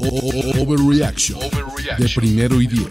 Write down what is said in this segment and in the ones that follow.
Overreaction de primero y diez.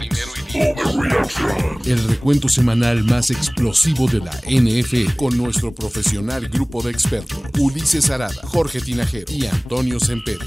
El recuento semanal más explosivo de la NFL con nuestro profesional grupo de expertos Ulises Arada, Jorge Tinajero y Antonio Sempere.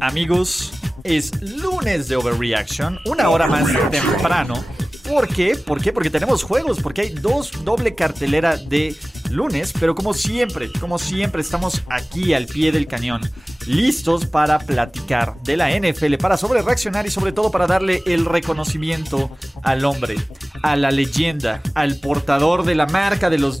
Amigos, es lunes de Overreaction, una hora más temprano. ¿Por qué? ¿Por qué? Porque tenemos juegos, porque hay dos doble cartelera de lunes, pero como siempre, como siempre estamos aquí al pie del cañón, listos para platicar de la NFL, para sobre reaccionar y sobre todo para darle el reconocimiento al hombre, a la leyenda, al portador de la marca de los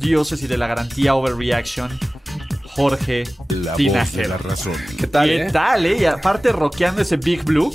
dioses y de la garantía Overreaction, Jorge La voz Tinajero. de la razón. ¿Qué tal, ¿Qué eh? tal, eh? Y aparte rockeando ese Big Blue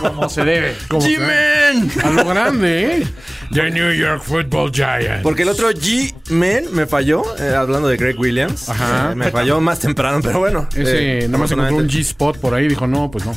como se debe. ¿Cómo se- G-Man. A lo grande, ¿eh? The New York Football Giants. Porque el otro G-Man me falló, eh, hablando de Greg Williams. Ajá. Eh, me falló más temprano, pero bueno. Ese eh, nomás encontró un G-Spot por ahí dijo, no, pues no.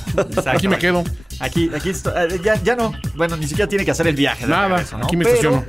Aquí me quedo. Aquí, aquí eh, ya, ya no. Bueno, ni siquiera tiene que hacer el viaje. de Nada, regreso, ¿no? aquí me Pero, estaciono.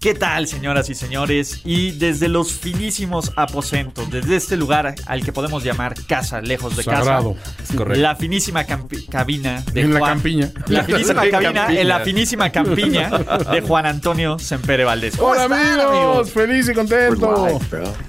¿Qué tal, señoras y señores? Y desde los finísimos aposentos, desde este lugar al que podemos llamar casa, lejos de Sagrado. casa. correcto. La finísima cabina de En la Juan- campiña. La finísima La cabina campiña. en la finísima campiña de Juan Antonio Sempere Valdés. ¿Cómo Hola están, amigos, feliz y contento.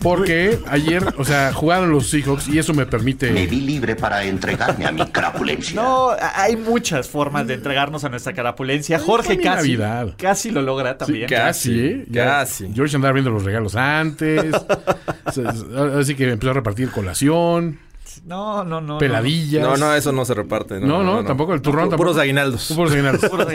Porque ayer, o sea, jugaron los Seahawks y eso me Me permite. vi libre para entregarme a mi crapulencia. No, hay muchas formas de entregarnos a nuestra carapulencia. Jorge casi, Navidad. casi lo logra también. Casi, ¿eh? Ya- Casi. George andaba viendo los regalos antes. Así que empezó a repartir colación, No, no, no. peladillas. No, no, eso no se reparte. No, no, tampoco el turrón, tampoco. Puros aguinaldos. Puros aguinaldos. Puro,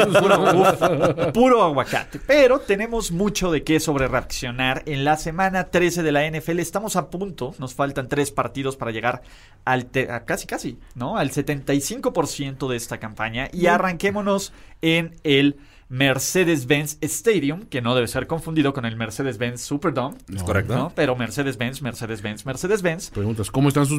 puro- uf, puro aguacate. Pero tenemos mucho de qué sobre reaccionar. En la semana 13 de la NFL estamos a punto. Nos faltan tres partidos para llegar al te- a casi, casi, ¿no? Al 75% de esta campaña. Y arranquémonos en el Mercedes-Benz Stadium, que no debe ser confundido con el Mercedes-Benz Superdome. Es correcto. ¿no? Pero Mercedes-Benz, Mercedes-Benz, Mercedes-Benz. Preguntas cómo están sus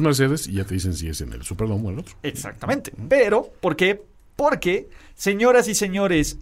Mercedes y ya te dicen si es en el Superdome o el otro. Exactamente. Pero, ¿por qué? Porque, señoras y señores,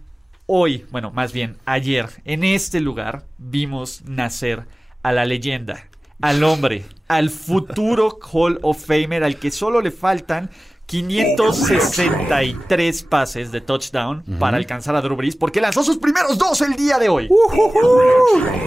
hoy, bueno, más bien ayer, en este lugar, vimos nacer a la leyenda, al hombre, al futuro Hall of Famer, al que solo le faltan 563 pases de touchdown para alcanzar a Drew Brees, porque lanzó sus primeros dos el día de hoy.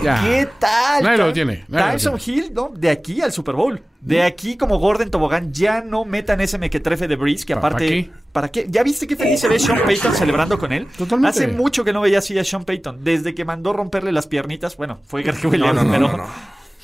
Ya. ¿Qué tal? Nadie lo tiene, nadie lo Tyson Hill, ¿no? De aquí al Super Bowl. De aquí, como Gordon Tobogán, ya no metan ese mequetrefe de Breeze, que ¿Pa- aparte. pa' qué? ¿Para qué? ¿Ya viste qué feliz se ve Sean Payton celebrando con él? Totalmente. Hace mucho que no veía así a Sean Payton. Desde que mandó romperle las piernitas, bueno, fue Greg Williams, no, no, pero. no, no.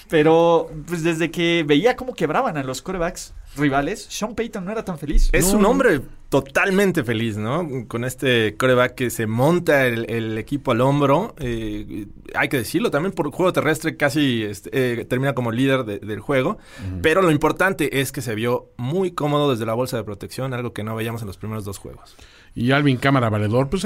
Pero, pues desde que veía cómo quebraban a los corebacks rivales, Sean Payton no era tan feliz. Es No, un hombre totalmente feliz, ¿no? Con este coreback que se monta el, el equipo al hombro. eh, hay que decirlo, también por juego terrestre casi este, eh, termina como líder de- del juego. Pero lo importante es que se vio muy cómodo desde la bolsa de protección, algo que no veíamos en los primeros dos juegos. Y Alvin Cámara Valedor, pues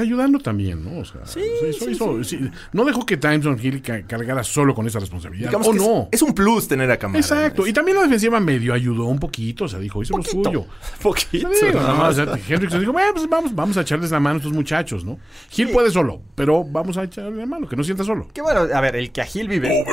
ayudando también, ¿no? O sea, hizo- hizo- sí, no dejó que Tyson Hill ca- cargara solo con esa responsabilidad. Digamos ¿O es- no? es, un plus tener a Camara. Exacto. Y también la defensiva medio ayudó un poquito, o sea, dijo, hizo lo suyo. poquito. Sí, digo, nada más. o sea, Hendricks dijo, bueno, pues vamos, vamos a echarles la mano a estos muchachos, ¿no? Gil puede solo, pero vamos a echarle la mano, que no sienta solo. Que bueno, a ver, el que a Gil vive,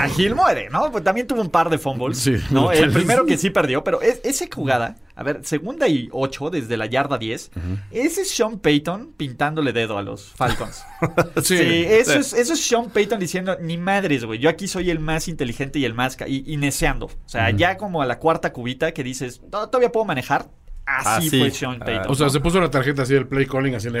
a Gil muere, ¿no? Pues también tuvo un par de fumbles, Sí. ¿no? El primero que sí perdió, pero es, esa jugada, a ver, segunda y ocho desde la yarda 10, ese es Sean Payton pintándole dedo a los Falcons. sí, eso, Es, eso es Sean Payton diciendo, ni madres, güey, yo aquí soy el más inteligente y el más... ca-", Y, y neceando. O sea, ya como a la cuarta cubita que dices, "No, todavía puedo manejar, Así Así. fue Sean Payton. O sea, se puso la tarjeta así del play calling así en la,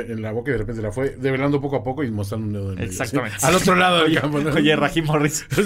en la boca y de repente la fue develando poco a poco y mostrando un dedo en medio, Exactamente. así, Al otro lado del Oye, campo. ¿no? Oye, Raheem Morris.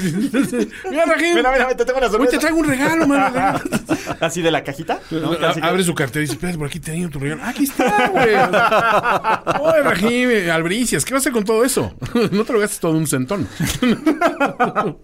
mira, Raheem. Mira, mira, te tengo una Hoy te sorpresa. traigo un regalo, mano. Así de la cajita. ¿no? A- Casi que- Abre su cartera y dice, espérate, por aquí tenía tu regalo. Aquí está, güey. Oye, Raheem, albricias, ¿qué vas a hacer con todo eso? No te lo gastes todo en un centón.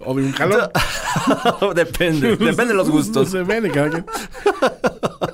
o de un jalón. depende, depende de los gustos. se vende cada quien.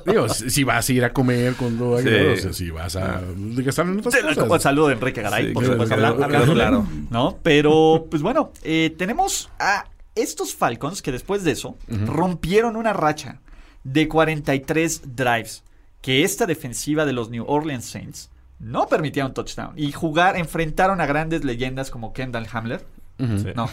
Digo, si si vas a ir a comer con todo Sí. o sea, si vas a gastar en otras Sí, como el cosas. saludo de Enrique Garay, Sí, por supuesto, de- claro. ¿No? Pero, pues bueno, eh, tenemos a estos Falcons que después de eso rompieron una racha de 43 drives. Que esta defensiva de los New Orleans Saints no permitía un touchdown. Y jugar, enfrentaron a grandes leyendas como Kendall Hamler. Sí. No.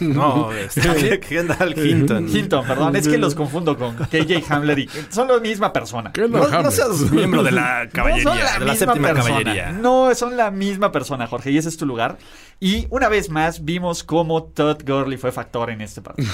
No, este, Kendall Hinton. Hinton, perdón, es que los confundo con KJ Hamler y son la misma persona. ¿Qué es la No, no seas miembro de la caballería, No la de la misma séptima persona. caballería. No, son la misma persona, Jorge, y ese es tu lugar. Y una vez más vimos cómo Todd Gurley fue factor en este partido.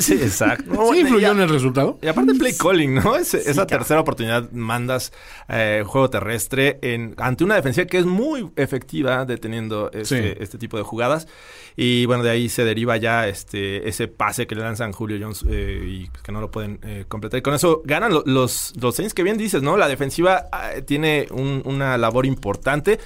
Sí, exacto. ¿Sí influyó en el resultado? Y aparte play calling, ¿no? Es- esa tercera oportunidad mandas eh, juego terrestre en, ante una defensiva que es muy efectiva deteniendo este, Sí. este tipo de jugadas. Y bueno, de ahí se deriva ya este ese pase que le lanzan Julio Jones eh, y que no lo pueden eh, completar. Y con eso ganan lo- los, los Saints, que bien dices, ¿no? La defensiva ah, tiene un- una labor importante.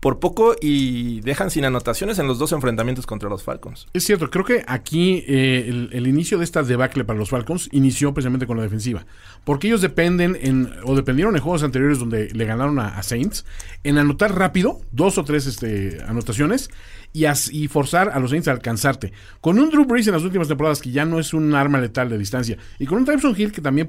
Por poco y dejan sin anotaciones en los dos enfrentamientos contra los Falcons. Es cierto, creo que aquí eh, el, el inicio de esta debacle para los Falcons inició precisamente con la defensiva. Porque ellos dependen en, o dependieron en juegos anteriores donde le ganaron a, a Saints, en anotar rápido, dos o tres este, anotaciones, y, as- y forzar a los Saints a alcanzarte. Con un Drew Brees en las últimas temporadas que ya no es un arma letal de distancia, y con un Tyson Hill que también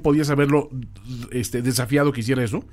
podías haberlo este, desafiado que hiciera eso.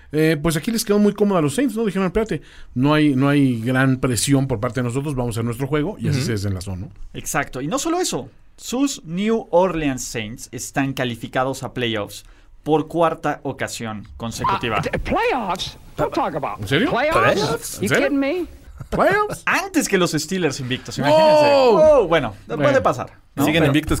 eh, pues aquí les quedó muy cómodo a los Saints, ¿no? Dijeron, espérate, no hay, no hay gran presión por parte de nosotros, vamos a hacer nuestro juego, y así se desenlazó, ¿no? Exacto. Y no solo eso. Sus New Orleans Saints están calificados a playoffs por cuarta ocasión consecutiva. Uh, playoffs? Don't talk about ¿En serio? playoffs. You ¿En serio? kidding me? Playoffs. Antes que los Steelers invictos, imagínense. ¡Wow! Oh, bueno, puede pasar. ¿no? Siguen Pero invictos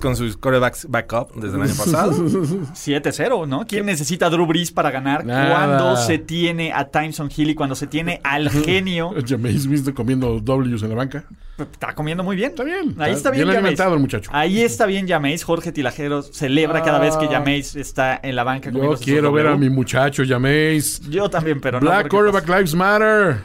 con sus corebacks backup desde el año pasado. 7-0, ¿no? ¿Quién necesita a Drew Brees para ganar Nada. cuando se tiene a Tyson Hill y cuando se tiene al genio? Jameis Winston comiendo W's en la banca. Está comiendo muy bien. Está bien. Ahí está bien, bien Jameis. alimentado el muchacho. Ahí está bien Jameis. Jorge Tilajero celebra cada vez que Ah. Jameis está en la banca. Yo quiero ver a mi muchacho Jameis. Yo también, pero no. Black Quarterback pues, Lives Matter.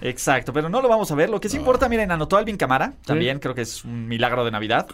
Exacto, pero no lo vamos a ver. Lo que sí importa, miren, anotó Alvin Camara. También creo que es un milagro de Navidad.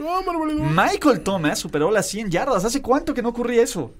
Michael Thomas superó las 100 yardas. ¿Hace cuánto que no ocurría eso?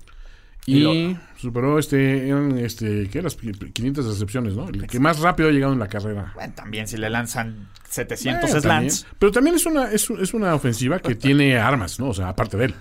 Y superó este, eran este, ¿qué? Las 500 recepciones, ¿no? El que más rápido ha llegado en la carrera. Bueno, también si le lanzan 700 Eh, slants. también. Pero también es una, es, es una ofensiva que tiene armas, ¿no? O sea, aparte de él.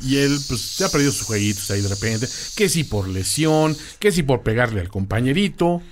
Y él, pues, se ha perdido sus jueguitos ahí de repente. Que si por lesión, que si por pegarle al compañerito,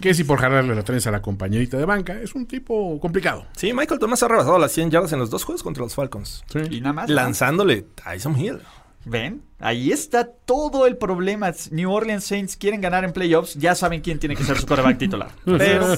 que si por jalarle la trenza a la compañerita de banca. Es un tipo complicado. Sí, Michael Thomas ha rebasado las 100 yardas en los dos juegos contra los Falcons. Sí. Y nada más. Lanzándole Tyson Hill. ¿Ven? Ahí está todo el problema. New Orleans Saints quieren ganar en playoffs. Ya saben quién tiene que ser su quarterback titular. Pero,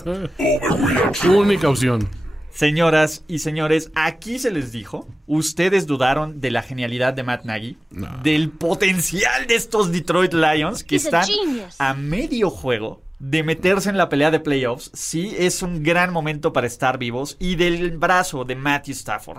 Única opción. señoras y señores, aquí se les dijo. Ustedes dudaron de la genialidad de Matt Nagy. No. Del potencial de estos Detroit Lions que He's a están genius. a medio juego de meterse en la pelea de playoffs. Sí, es un gran momento para estar vivos. Y del brazo de Matthew Stafford.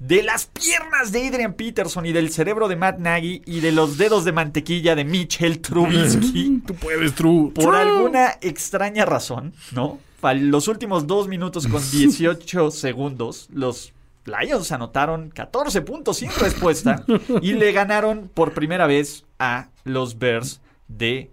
De las piernas de Adrian Peterson y del cerebro de Matt Nagy y de los dedos de mantequilla de Mitchell Trubisky. Tú puedes, True. Por True. alguna extraña razón, ¿no? Los últimos dos minutos con 18 segundos, los Lions anotaron 14 puntos sin respuesta y le ganaron por primera vez a los Bears de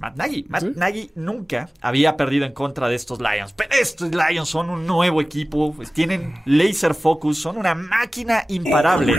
Matt Nagy. Matt ¿Sí? Nagy nunca había perdido en contra de estos Lions. Pero estos Lions son un nuevo equipo, pues, tienen laser focus, son una máquina imparable.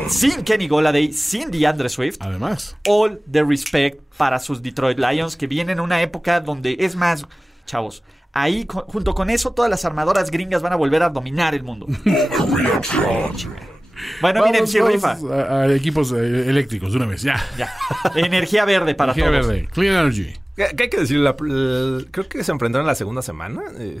Sin Kenny Goladay, sin DeAndre Swift Además. all the respect para sus Detroit Lions que vienen en una época donde es más, chavos, ahí junto con eso todas las armadoras gringas van a volver a dominar el mundo. bueno, miren, si vamos rifa. a, a equipos eh, eléctricos de una vez, ya. Ya. Energía verde para Energía todos. verde. Clean Energy. ¿Qué, qué hay que decir? La- la- creo que se enfrentaron la segunda semana eh,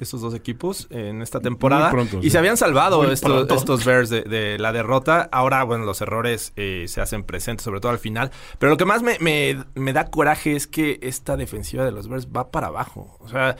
estos dos equipos en esta temporada. Muy pronto, y sí. se habían salvado Muy estos, pronto. estos Bears de, de la derrota. Ahora, bueno, los errores eh, se hacen presentes, sobre todo al final. Pero lo que más me, me- me da coraje es que esta defensiva de los Bears va para abajo. O sea...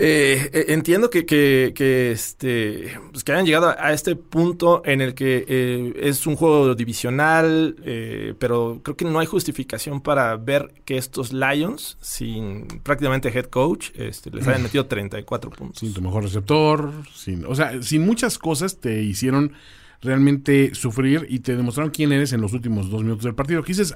Eh, eh, entiendo que, que, que, este, pues que hayan llegado a, a este punto en el que eh, es un juego divisional, eh, pero creo que no hay justificación para ver que estos Lions, sin prácticamente head coach, este, les hayan metido 34 puntos. Sin tu mejor receptor, sin, o sea, sin muchas cosas te hicieron realmente sufrir y te demostraron quién eres en los últimos dos minutos del partido. Que dices,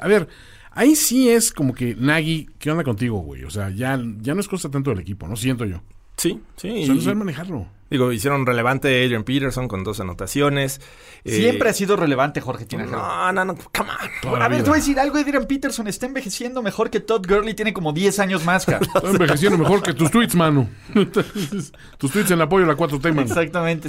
a ver, ahí sí es como que Nagy, ¿qué onda contigo, güey? O sea, ya, ya no es cosa tanto del equipo, ¿no? Siento yo. Sí, sí. O sea, no y- saben manejarlo. digo, hicieron relevante a Adrian Peterson con dos anotaciones. Eh, Siempre ha sido relevante Jorge Tinajero. No, no, no, come on. A ver, vida. te voy a decir algo, Adrian Peterson está envejeciendo mejor que Todd Gurley, tiene como 10 años más, cara. Está envejeciendo mejor que tus tweets, mano. tus tweets en apoyo a la 4T, mano. Exactamente,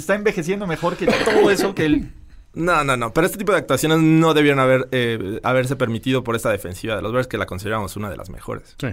está envejeciendo mejor que todo eso que él... No, no, no. Pero este tipo de actuaciones no debieron haber, eh, haberse permitido por esta defensiva de los Bears, que la consideramos una de las mejores. Sí.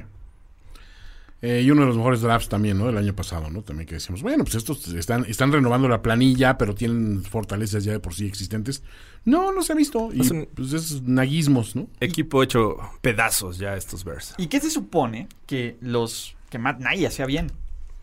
Eh, y uno de los mejores drafts también, ¿no? Del año pasado, ¿no? También que decíamos, bueno, pues estos están, están renovando la planilla, pero tienen fortalezas ya de por sí existentes. No, no se ha visto. Y Es un- pues es naguismos, ¿no? Equipo hecho pedazos ya estos Bears. ¿Y qué se supone que los... que Matt Nagy hacía bien?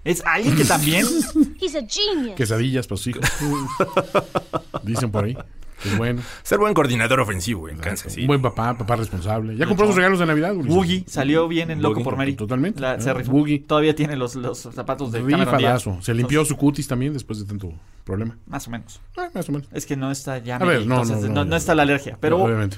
Es alguien que también... He's a genius. Quesadillas para sus hijos. Dicen por ahí. Que es bueno. Ser buen coordinador ofensivo en Kansas City. Un buen papá, papá responsable. Ya compró sus regalos de Navidad, Ulises. Boogie salió bien en Loco Boogie, por Mary. totalmente. La- se Ah, rifó. Boogie. Todavía tiene los, los zapatos de. Rifadazo. Se limpió su cutis también después de tanto problema. Más o menos. Eh, más o menos. Es que no está ya... A ver, no, entonces no, no, no, no no. está la alergia. Pero Obviamente.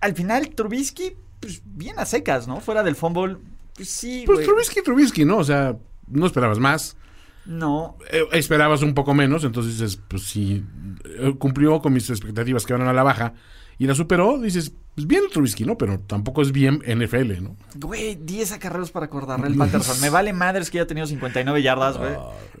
al final Trubisky, pues bien a secas, ¿no? Fuera del fumble, pues sí, Pues güey. Trubisky, Trubisky, ¿no? O sea, no esperabas más. No, Eh, esperabas un poco menos, entonces dices, pues si eh, cumplió con mis expectativas que van a la baja y la superó, dices, pues bien Trubisky, ¿no? Pero tampoco es bien NFL, ¿no? Güey, 10 acarreos para Cordarrell Patterson. Me vale madres que haya tenido 59 yardas, güey.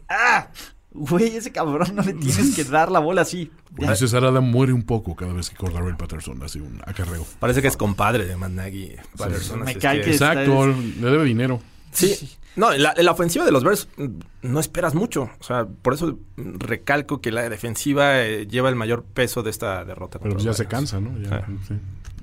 ¡Ah! Güey, ese cabrón no le tienes que dar la bola así. Ulises Arada muere un poco cada vez que Cordarrell Patterson hace un acarreo. Parece que es compadre de Matt Nagy. Patterson, Me cae que- Exacto, le debe dinero. Sí. No, en la, la ofensiva de los Bears mm, no esperas mucho. O sea, por eso recalco que la defensiva eh, lleva el mayor peso de esta derrota. Pero ya se cansa, ¿no? Ya, Ah. sí.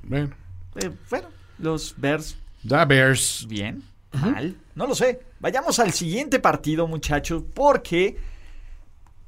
Bueno, Eh, bueno, los Bears, da Bears. bien, mal. No lo sé. Vayamos al siguiente partido, muchachos, porque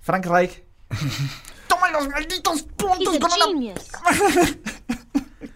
Frank Reich. ¡Toma los malditos puntos con, una-.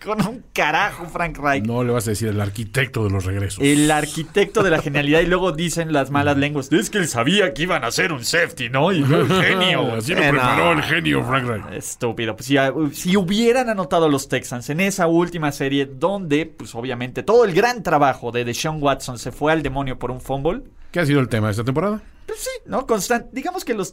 con un carajo, Frank Reich! No le vas a decir el arquitecto de los regresos. El arquitecto de la genialidad y luego dicen las malas lenguas. Es que él sabía que iban a hacer un safety, ¿no? Y un genio. Así lo Eh, preparó el genio Frank Reich. Estúpido. Pues si, si hubieran anotado los Texans en esa última serie donde, pues obviamente, todo el gran trabajo de Deshaun Watson se fue al demonio por un fumble, ¿Qué ha sido el tema de esta temporada? pues sí, ¿no? Constan digamos que los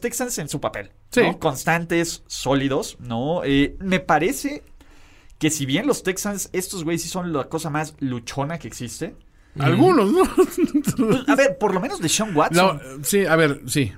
Texans en su papel. Sí. ¿no? Constantes, sólidos, ¿no? Eh, me parece que si bien los Texans, estos güeyes sí son la cosa más luchona que existe. Algunos, ¿no? pues, a ver, por lo menos Deshaun Watson No, sí, a ver, sí.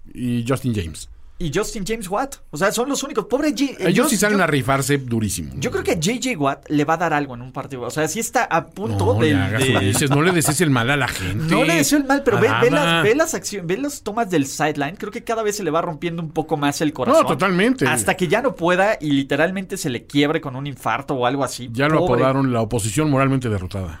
Y Justin James. Y Justin James Watt. O sea, son los únicos. Pobre J- eh, Ellos sí salen yo- a rifarse durísimo. Yo creo que a JJ Watt le va a dar algo en un partido. O sea, sí está a punto no, de- no le desees el mal a la gente. No le deseo el mal, pero ve, ve las, ve las acciones, ve las tomas del sideline. Creo que cada vez se le va rompiendo un poco más el corazón. No, totalmente. Hasta que ya no pueda y literalmente se le quiebre con un infarto o algo así. Ya lo apodaron la oposición moralmente derrotada.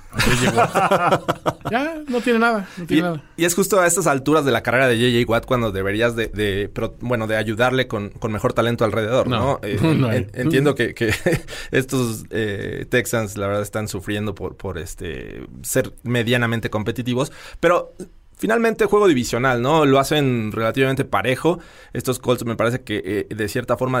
Ya, no tiene nada, no Y, tiene nada. y es justo a estas alturas de la carrera de J.J. Watt cuando deberías de, de- pero, bueno, de ayudarle con, con mejor talento alrededor, ¿no? No, Eh, no hay. en- entiendo que, que estos eh, Texans, la verdad, están sufriendo por, por este ser medianamente competitivos, pero finalmente juego divisional, ¿no? Lo hacen relativamente parejo. Estos Colts me parece que eh, de cierta forma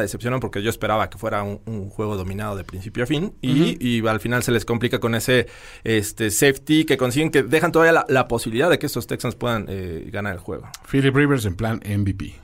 decepcionan porque yo esperaba que fuera un, un juego dominado de principio a fin y, y al final se les complica con ese este safety que consiguen que dejan todavía la, la posibilidad de que estos Texans puedan eh, ganar el juego. Philip Rivers en plan MVP.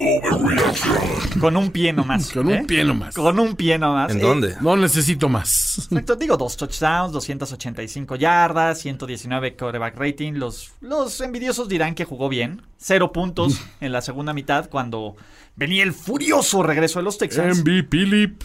Con un pie nomás. Con un ¿eh? pie nomás. Con un pie nomás. ¿En Eh, dónde? No necesito más. Exacto, digo, dos touchdowns, 285 yardas, 119 quarterback rating. Los, los envidiosos dirán arranque jugó bien. Cero puntos en la segunda mitad cuando venía el furioso regreso de los Texans. MB Philip.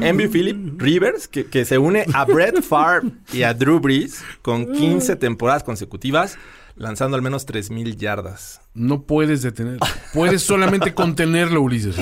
Envy Philip Rivers, que, que se une a Brett Favre y a Drew Brees con 15 temporadas consecutivas, lanzando al menos 3.000 yardas. No puedes detener. Puedes solamente contenerlo, Ulises.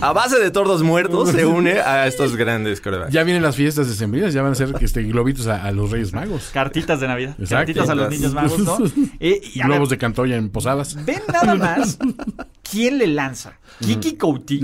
A base de tordos muertos, se une a estos grandes corebacks. Ya vienen las fiestas decembrinas, ya van a ser este, globitos a, a los Reyes Magos. Cartitas de Navidad. Exacto. Cartitas a los niños magos, ¿no? Eh, y a ver, Globos de Cantoya en posadas. Ven nada más quién le lanza. Kiki Couti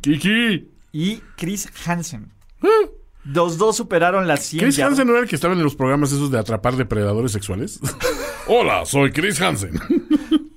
Kiki. y Chris Hansen. Los dos superaron las 100 Chris. Hansen no era el que estaba en los programas esos de atrapar depredadores sexuales. Hola, soy Chris Hansen.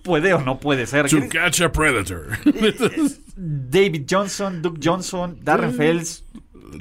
Puede o no puede ser. To catch a predator. David Johnson, Duke Johnson, Darren Fells.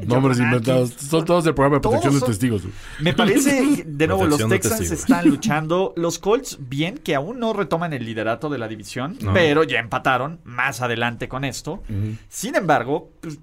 Nombres John inventados. Son todos del programa de protección de son- testigos. Me parece, que, de nuevo, los Texans testigos. están luchando. Los Colts, bien, que aún no retoman el liderato de la división, pero ya empataron más adelante con esto. Sin embargo, pues,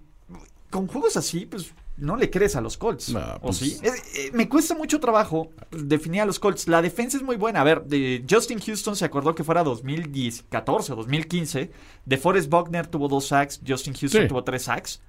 con juegos así, pues no le crees a los Colts. ¿O pues- sí? Eh, eh, me cuesta mucho trabajo definir a los Colts. La defensa es muy buena. A ver, de Justin Houston se acordó que fuera 2014 o 2015. De Forrest Buckner tuvo dos sacks, Justin Houston Sí. tuvo tres sacks.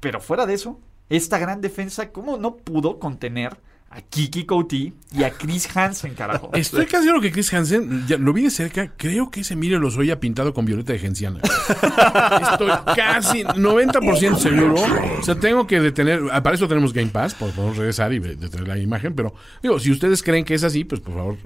Pero fuera de eso, esta gran defensa, ¿cómo no pudo contener a Kiki Couty y a Chris Hansen, carajo? Estoy casi seguro que Chris Hansen, ya lo vi de cerca, creo que ese Emilio Lozoya pintado con violeta de genciana. Estoy casi 90% seguro. O sea, tengo que detener, ah, para eso tenemos Game Pass, por favor regresar y detener la imagen, pero digo, si ustedes creen que es así, pues por favor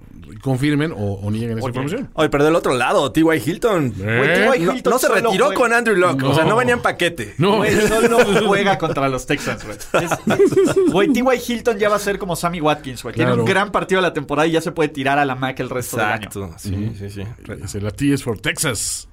confirmen o, o nieguen esa información. Oye, pero del otro lado, T.Y. Hilton. ¿Eh? No, Hilton no se retiró juega- con Andrew Locke. O sea, No. no venía en paquete. No, Güey, solo juega contra los Texans, güey. Es- Güey, T.Y. Hilton ya va a ser como Sammy Watkins, güey. Tiene un gran partido de la temporada y ya se puede tirar a la Mac el resto del año. Exacto. Sí, sí, sí. Ese, la T es for Texas.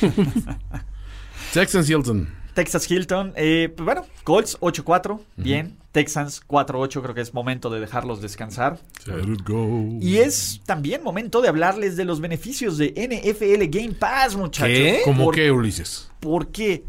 Texans Hilton. Texas Hilton, eh, pues bueno, Colts 8-4, bien. Texans 4-8, creo que es momento de dejarlos descansar. Let it go. Y es también momento de hablarles de los beneficios de NFL Game Pass, muchachos. ¿Qué? ¿Cómo Por- qué, Ulises? Porque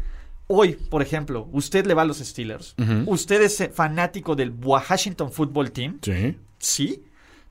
hoy, por ejemplo, usted le va a los Steelers. Usted es fanático del Washington Football Team. Sí. Sí.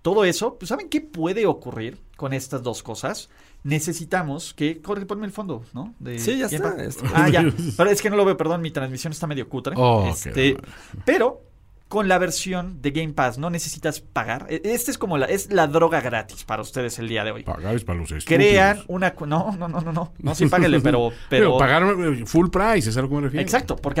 Todo eso, pues ¿saben qué puede ocurrir con estas dos cosas? Necesitamos que... Corre, ponme el fondo, ¿no? De Sí, ya está. Ah, ya. Pero es que no lo veo, perdón, mi transmisión está medio cutre. Oh, Este, qué pero con la versión de Game Pass no necesitas pagar. E- Este es como la, es la droga gratis para ustedes el día de hoy. Pagar es para los estúpidos. Crean una... No, no, no, no, no. No, sí, páguenle, pero... pero Pero pagar eh, full price, es a lo que me refiero. Exacto, porque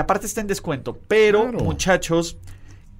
aparte está en descuento. Pero, Claro. muchachos,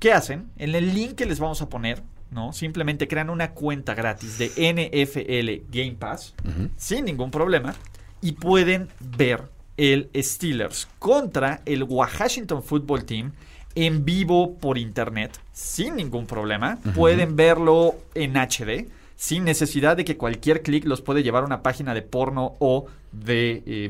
¿qué hacen? En el link que les vamos a poner, ¿no? Simplemente crean una cuenta gratis de NFL Game Pass sin ningún problema y pueden ver el Steelers contra el Washington Football Team en vivo por internet sin ningún problema. Pueden verlo en HD sin necesidad de que cualquier clic los puede llevar a una página de porno o de eh,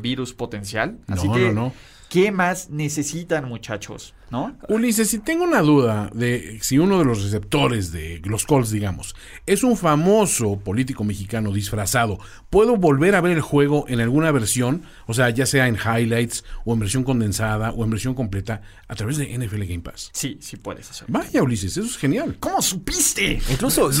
virus potencial. Así No, que, no, no. ¿qué más necesitan, muchachos? ¿No? Ulises, si tengo una duda de si uno de los receptores de los Colts, digamos, es un famoso político mexicano disfrazado, ¿puedo volver a ver el juego en alguna versión? O sea, ya sea en highlights o en versión condensada o en versión completa a través de NFL Game Pass. Sí, sí puedes hacerlo. Vaya, Ulises, eso es genial. ¿Cómo supiste? Incluso si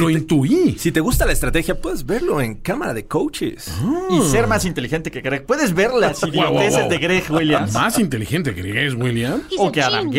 Lo te, intuí. si te gusta la estrategia, puedes verlo en cámara de coaches. Y ser más inteligente que Greg. Puedes ver las Wow, wow, idioteces wow. de Greg Williams Más inteligente que Grace Williams. O que Adam.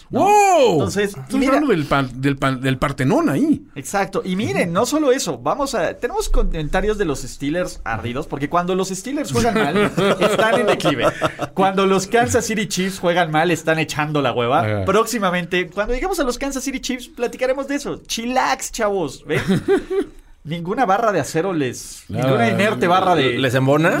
¿No? ¡Wow! Entonces, Estás mira- hablando del, pan- del, pan- del Partenón ahí. Exacto. Y miren, no solo eso, vamos a. Tenemos comentarios de los Steelers ardidos, porque cuando los Steelers juegan mal, están en declive. Cuando los Kansas City Chiefs juegan mal, están echando la hueva. Ajá. Próximamente, cuando lleguemos a los Kansas City Chiefs, platicaremos de eso. Chillax, chavos. ¿Ven? Ninguna barra de acero les. Ninguna inerte barra de. ¿Les embona?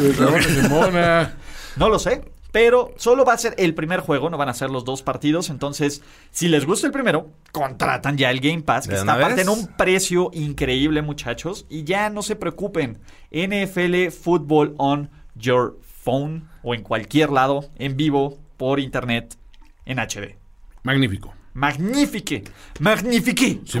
Simona. No lo sé. Pero solo va a ser el primer juego, no van a ser los dos partidos. Entonces, si les gusta el primero, contratan ya el Game Pass, que ¿De está aparte en un precio increíble, muchachos. Y ya no se preocupen. NFL Football on your phone o en cualquier lado, en vivo, por internet, en HD. Magnífico. Magnifique. Magnifique. Se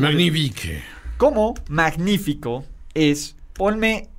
magnifique. Como magnífico es, ponme,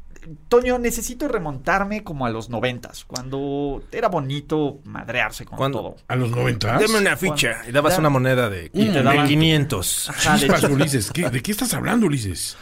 Toño, necesito remontarme como a los noventas, cuando era bonito madrearse con Cuando- todo. A los 90. Deme una ficha. Y dabas Da- una moneda de, Y te de daban- 500. Ajá, de Chispas, hecho, Ulises. ¿Qué- ¿De qué estás hablando, Ulises?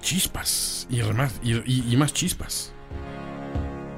chispas. Y, y, y- y más chispas.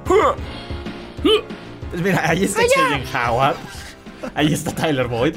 Pues mira, ahí está Cheyenne Howard. Ahí está Tyler Boyd.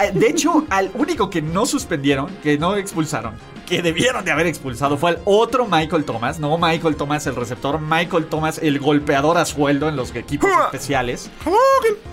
Eh, De hecho, al único que no suspendieron, que no expulsaron, que debieron de haber expulsado fue al otro Michael Thomas. No Michael Thomas el receptor, Michael Thomas el golpeador a sueldo en los equipos especiales.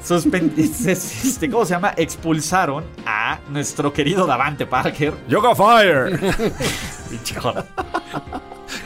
Este, ¿Cómo se llama? Expulsaron a nuestro querido Davante Parker. Yoga Fire.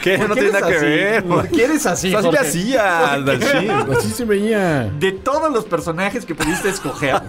¿Qué? ¿Por No tiene nada que así? ver. ¿Por qué eres así? Así le Jorge? hacía al Dalcín. Así se veía. De todos los personajes que pudiste escoger,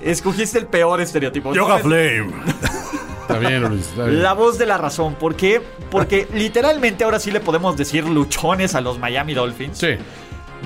escogiste el peor estereotipo. Yoga No, Flame. Está bien, Luis. Está bien. La voz de la razón. ¿Por qué? Porque literalmente ahora sí le podemos decir luchones a los Miami Dolphins. Sí.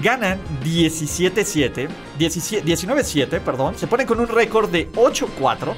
Ganan 17-7, 17 19-7, perdón. Se ponen con un récord de 8-4.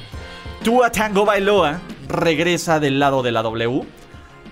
Tua Tango Bailoa regresa del lado de la W.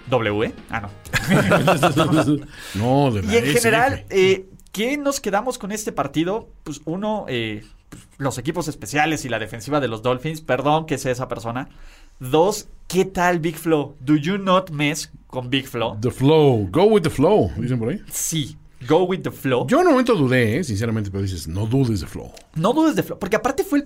W, ah no. No, de Y en general, eh, ¿qué nos quedamos con este partido? Pues uno, eh, pues, los equipos especiales y la defensiva de los Dolphins. Perdón que sea esa persona. Dos, ¿qué tal Big Flow? ¿Do you not mess con Big Flow? The flow. Go with the flow. Dicen por ahí. Sí. Go with the flow. Yo en un momento dudé, ¿eh? sinceramente, pero dices, no dudes de flow. No dudes de flow. Porque aparte fue el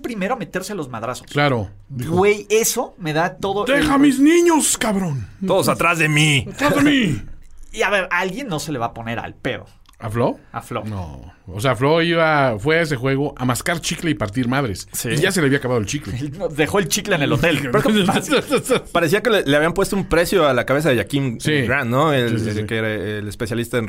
primero a meterse a los madrazos. Claro. Dijo, Güey, eso me da todo. Deja a el- mis niños, cabrón. Todos atrás de mí. Trata de mí. Y a ver, a alguien no se le va a poner al pedo. ¿A Flo? A Flow. No. O sea, Flo iba, fue a ese juego a mascar chicle y partir madres. Sí. Y ya se le había acabado el chicle. Dejó el chicle en el hotel. Parecía que le, le habían puesto un precio a la cabeza de Jaquim Sí. Grant, ¿no? El, Sí, sí, sí. el que era el especialista en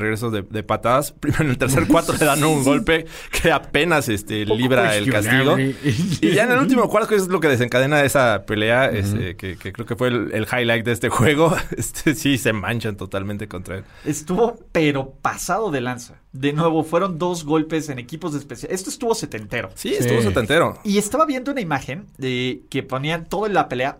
regresos de, de patadas. Primero en el tercer cuarto le dan un golpe que apenas este, libra el castigo. Y ya en el último cuarto, que es lo que desencadena esa pelea, este, que, que creo que fue el, el highlight de este juego, este, sí se manchan totalmente contra él. Estuvo, pero pasado de lanza. De nuevo, fueron dos golpes en equipos especiales. Esto estuvo setentero. Sí, estuvo setentero. Y estaba viendo una imagen de que ponían todo en la pelea.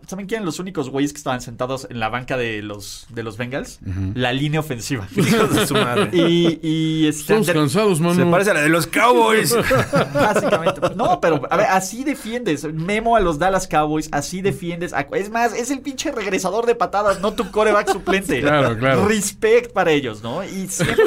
¿Saben quién eran los únicos güeyes que estaban sentados en la banca de los, de los Bengals? La línea ofensiva. Hijos de su madre. y, y este, Estamos Ander- cansados, mano. Se parece a la de los Cowboys. Básicamente. No, pero a ver, así defiendes. Memo a los Dallas Cowboys, así defiendes. a- Es más, es el pinche regresador de patadas, no tu coreback suplente. Claro, claro. Respect para ellos, ¿no? Y siempre.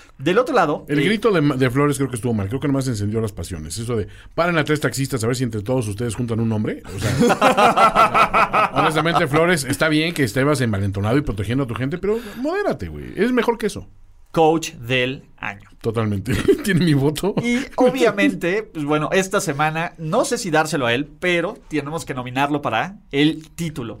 Del otro lado. El eh, grito de, de Flores creo que estuvo mal. Creo que nomás encendió las pasiones. Eso de paren a tres taxistas a ver si entre todos ustedes juntan un nombre. O sea, honestamente, Flores, está bien que estés envalentonado y protegiendo a tu gente, pero modérate, güey. Es mejor que eso. coach del año. Totalmente. Tiene mi voto. Y obviamente, pues bueno, esta semana, no sé si dárselo a él, pero tenemos que nominarlo para el título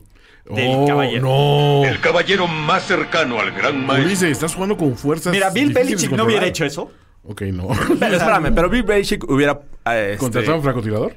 del Oh, caballero. no. El caballero más cercano al gran maestro. Ulises, estás jugando con fuerzas. Mira, Bill Belichick no hubiera hecho eso. Ok, no. Pero espérame, pero Bill Belichick hubiera eh, este, ¿Contratado a un francotirador?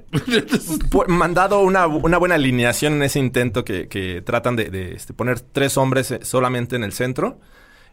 mandado una, una buena alineación en ese intento que, que tratan de, de, este, poner tres hombres eh, solamente en el centro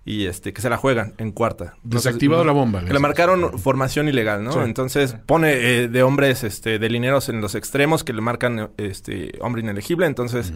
y este que se la juegan en cuarta. Desactivado la bomba, que le marcaron formación ilegal, ¿no? Sí. Entonces pone eh, de hombres este, de lineros en los extremos que le marcan este hombre inelegible. Entonces,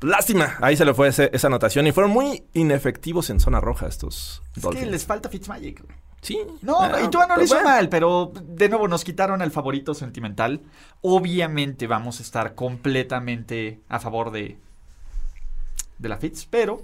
lástima. Ahí se le fue ese- esa anotación y fueron muy inefectivos en zona roja estos Es que les falta Fitzmagic. Sí. No, Ah, y tú no lo pues hizo bueno. mal, pero de nuevo nos quitaron al favorito sentimental. Obviamente vamos a estar completamente a favor de, de la Fitz, pero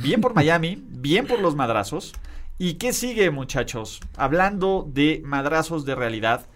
bien por Miami, bien por los madrazos. ¿Y qué sigue, muchachos? Hablando de madrazos de realidad,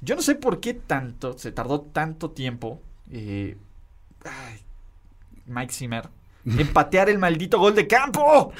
yo no sé por qué tanto, se tardó tanto tiempo, eh, ay, Mike Zimmer, en patear el maldito gol de campo.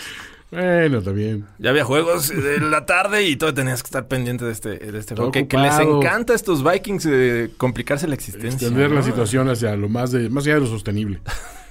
bueno, bien. Ya había juegos de la tarde y todo tenías que estar pendiente de este, de este juego. Que, que les encanta a estos Vikings eh, complicarse la existencia. Extender la situación hacia lo más de, más allá de lo sostenible.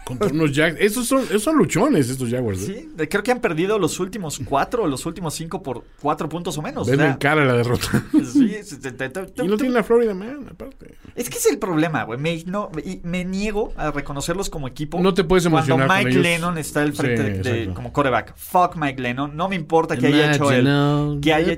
Contra unos Jags. Estos son, esos son luchones, estos Jaguars. ¿eh? Sí, de- creo que han perdido los últimos cuatro los últimos cinco por cuatro puntos o menos. Ven O sea, en cara la derrota. sí, y no tiene la Florida Man, aparte. Es que es el problema, güey. Me, no, me niego a reconocerlos como equipo. No te puedes emocionar Cuando con Mike ellos. Lennon está al frente Sí, de- como coreback. Fuck Mike Lennon. No me importa que haya hecho el. Que haya,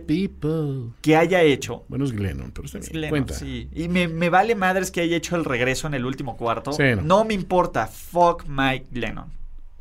que haya hecho. Bueno, es Glennon, pero está Es bien. Lennon, Cuenta. sí. Y me, me vale madres que haya hecho el regreso en el último cuarto. Sí, no. no me importa. Fuck Mike Lennon.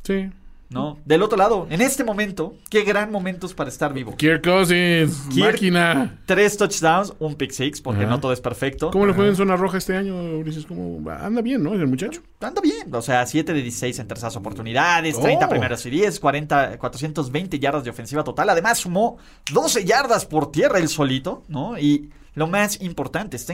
Sí. ¿no? Del otro lado, en este momento, qué gran momentos para estar vivo. Kirk Cousins, Kirk- máquina. Tres touchdowns, un pick six, porque Ajá. no todo es perfecto. ¿Cómo le fue en zona roja este año, Ulises? ¿Cómo? Anda bien, ¿no? El muchacho. Anda bien, o sea, 7 de 16 en terceras oportunidades, 30 Oh. primeras y 10, 40, 420 yardas de ofensiva total. Además, sumó 12 yardas por tierra el solito, ¿no? Y lo más importante, está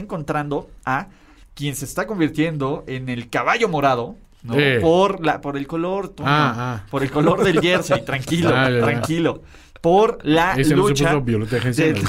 encontrando a quien se está convirtiendo en el caballo morado, ¿no? Eh. Por, la, por el color, Toño, Ah, ah. por el color del jersey, tranquilo, Ah, tranquilo. Por la Ese no se lucha puso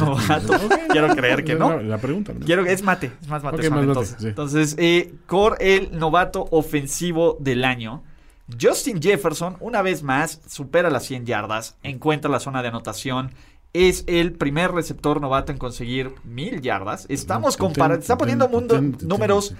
¿no? novato. Quiero creer que no. La pregunta. ¿no? Quiero es mate, es más mate. Más mate, entonces, sí. entonces eh, Core, el novato ofensivo del año. Justin Jefferson, una vez más, supera las 100 yardas, encuentra la zona de anotación. Es el primer receptor novato en conseguir mil yardas. Estamos comparando, está poniendo mundo, números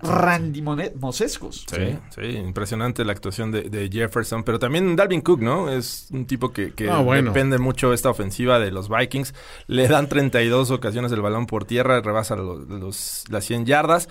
randimosescos. Sí, sí, impresionante la actuación de, de Jefferson, pero también Dalvin Cook, ¿no? Es un tipo que, que Ah, bueno. depende mucho de esta ofensiva de los Vikings. Le dan 32 ocasiones el balón por tierra, rebasa los, los- las 100 yardas.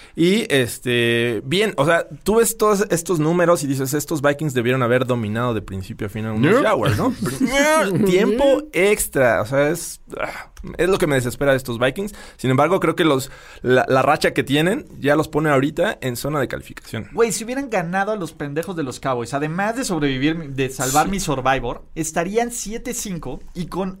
Y este, bien, o sea, tú ves todos estos números y dices, estos Vikings debieron haber dominado de principio a fin a No. Jaguars, ¿no? Tiempo extra, o sea, es, ah, es lo que me desespera de estos Vikings. Sin embargo, creo que los la, la racha que tienen ya los pone ahorita en zona de calificación. Güey, si hubieran ganado a los pendejos de los Cowboys, además de sobrevivir, de salvar mi Survivor, estarían 7-5 y con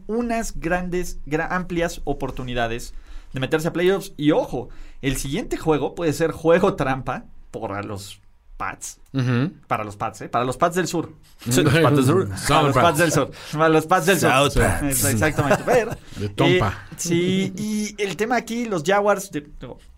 unas grandes, gra- amplias oportunidades de meterse a playoffs. Y ojo, el siguiente juego puede ser juego trampa para los Pats. Para los Pats, ¿eh? Para los Pats del Sur. Sí, los Pats del Sur. Para los Pats del Sur. Para los Pats del Sur. South Pats. Es- Exactamente. Pero, De Tompa. eh, sí, y el tema aquí, los Jaguars, de-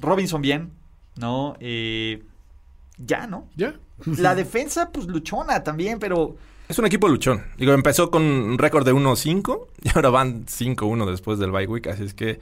Robinson bien, ¿no? Eh, ya, ¿no? ¿Ya? La defensa, pues luchona también, pero Es un equipo luchón. Digo, empezó con un récord de 1-5 y ahora van 5-1 después del bye week. Así es que,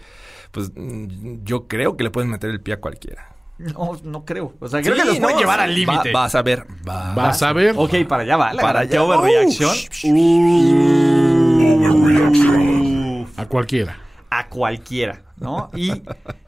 pues, mm, yo creo que le pueden meter el pie a cualquiera. no, no creo. O sea, creo Sí, que los pueden no, llevar va- al límite. Vas a ver. Va- Vas a ver. Ok, para allá va. La Para allá. overreaction. A cualquiera. a cualquiera, ¿no? Y,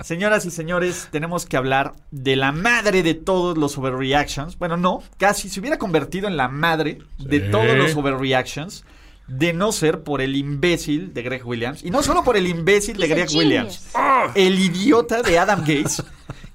señoras y señores, tenemos que hablar de la madre de todos los overreactions. Bueno, no, casi se hubiera convertido en la madre de Sí. todos los overreactions. De no ser por el imbécil de Greg Williams. Y no solo por el imbécil de Greg. Williams. El idiota de Adam Gates.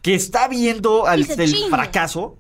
Que está viendo al, el fracaso.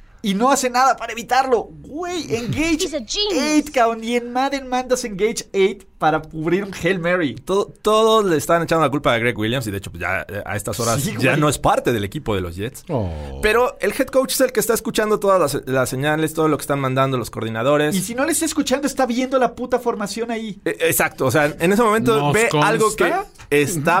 Y no hace nada para evitarlo. Güey, engage He's a genius. 8, cabrón. Y en Madden mandas engage 8 para cubrir un Hail Mary. Todo- todos le están echando la culpa a Greg Williams y de hecho pues, ya eh, a estas horas Sí, ya no es parte del equipo de los Jets. Oh. Pero el head coach es el que está escuchando todas las, las señales, todo lo que están mandando los coordinadores. Y si no le está escuchando, está viendo la puta formación ahí. Eh, Exacto, o sea, en ese momento Nos ve consta. algo que está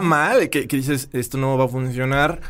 mal, que, que dices, esto no va a funcionar.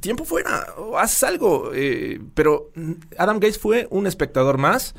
Tiempo fuera, o haces algo. eh, pero Adam Gates fue un espectador más.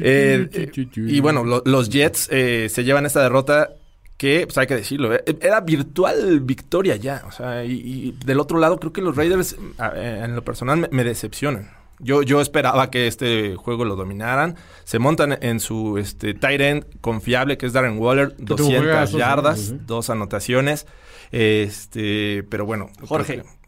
Eh, eh, y bueno, lo- los Jets eh, se llevan esta derrota que, pues hay que decirlo, eh, era virtual victoria ya. O sea, y, y del otro lado creo que los Raiders, a- eh, en lo personal, me, me decepcionan. Yo, yo esperaba que este juego lo dominaran. Se montan en su este, tight end confiable, que es Darren Waller, tuvo 200 juegazos, yardas, dos anotaciones. Este, pero bueno, Jorge, creo que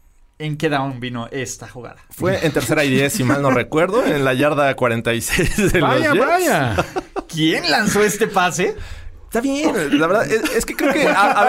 ¿en qué down vino esta jugada? Fue en tercera y 10, si mal no recuerdo, en la yarda 46 de Vaya, los Jets. vaya. ¿Quién lanzó este pase? Está bien, la verdad, es, es que creo que. A, a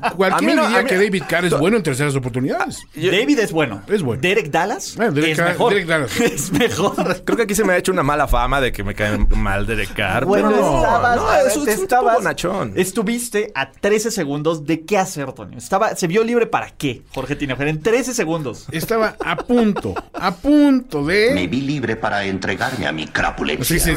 ver, Cualquiera A mí no- diría a mí- que David Carr es bueno en terceras oportunidades. David es bueno. Es bueno. Derek Dallas Ah, Derek es Carr- mejor. Derek Dallas. es mejor. creo que aquí se me ha hecho una mala fama de que me cae mal de Carr. Bueno, pero estabas, no, es un, es estabas- tipo bonachón. Estuviste a 13 segundos de qué hacer, Toño. Estaba, se vio libre para qué, Jorge Tinajero, en 13 segundos. Estaba a punto, a punto Me de. vi libre para entregarme a mi crapulencia. Sí, sí,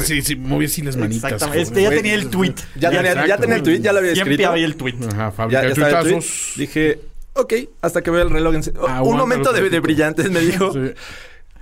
sí, sí, moví así las manitas. Exactamente. joder. Este ya tenía el tweet. Ya, tenía, ya tenía el tweet, ya lo había Siempre escrito. había el tweet. Ajá, Ya, fábrica ya de estaba el tweet. tuitazos. Dije, ok, hasta que vea el reloj en cero. Un momento de, brillantes me dijo.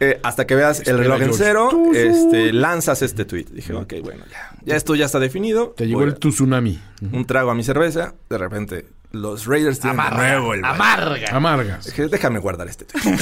Sí. eh, hasta que veas el reloj en cero, este, lanzas este tweet. Dije, ok, bueno, ya. Ya esto ya está definido. Te llegó Voy el tsunami. un trago a mi cerveza. De repente, los Raiders tienen de Amarga. nuevo el. Amarga. Amargas. Dije, déjame guardar este tweet.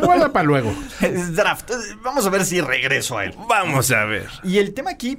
Guarda para luego. Es draft. Vamos a ver si regreso a él. Vamos a ver. Y el tema aquí,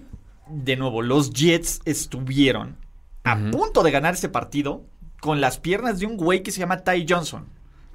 de nuevo, los Jets estuvieron a punto de ganar ese partido con las piernas de un güey que se llama Ty Johnson.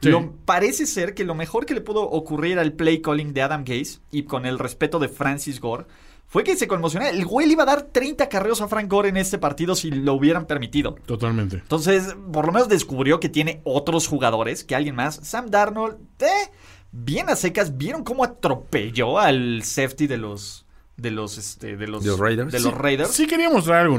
Sí. Lo- parece ser que lo mejor que le pudo ocurrir al play calling de Adam Gase y con el respeto de Francis Gore fue que se conmocionó. El güey le iba a dar 30 carreos a Frank Gore en este partido si lo hubieran permitido. Totalmente. Entonces, por lo menos descubrió que tiene otros jugadores, que alguien más. Sam Darnold, eh, bien a secas, ¿vieron cómo atropelló al safety de los de los este, de los, ¿De los Raiders? de los Raiders? Sí quería mostrar algo,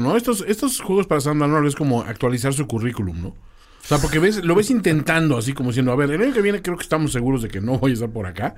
¿no? Estos, estos juegos para Sam Darnold es como actualizar su currículum, ¿no? O sea, porque ves, lo ves intentando así como diciendo, a ver, el año que viene creo que estamos seguros de que no voy a estar por acá.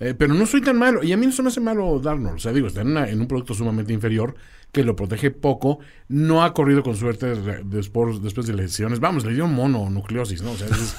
eh, pero no soy tan malo. Y a mí no se me hace malo Darnold. O sea, digo, está en, una- en un producto sumamente inferior que lo protege poco. No ha corrido con suerte de- después, después de lesiones. Vamos, le dio mononucleosis, ¿no? O sea, es-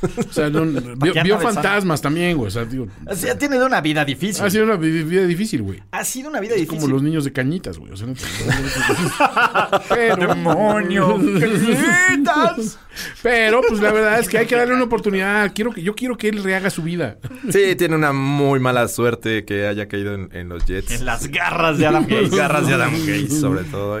o sea, no- vio, fantasmas también, güey. O sea, digo, O sea, tiene una vida difícil. ha sido una vi- vida difícil, güey. Ha sido una vida Es difícil. como los niños de cañitas, güey. O sea, no te- pero, ¡Demonio! ¡Gritas! pero, pues la verdad es que hay que darle una oportunidad. Quiero que, yo quiero que él rehaga su vida. Sí, tiene una muy mala suerte que haya caído en, en los Jets. En las garras de Adam Gates. Las garras de Adam Gates, sobre todo.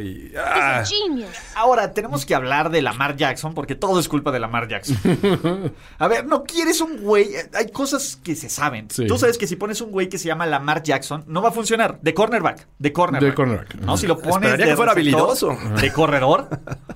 Y, ah, Genius. Ahora, tenemos que hablar de Lamar Jackson porque todo es culpa de Lamar Jackson. A ver, no quieres un güey. eh, Hay cosas que se saben. Sí. Tú sabes que si pones un güey que se llama Lamar Jackson, no va a funcionar. De cornerback. De cornerback. De cornerback. No, si lo pones Esperaría de que fuera receptor, habilidoso. De corredor.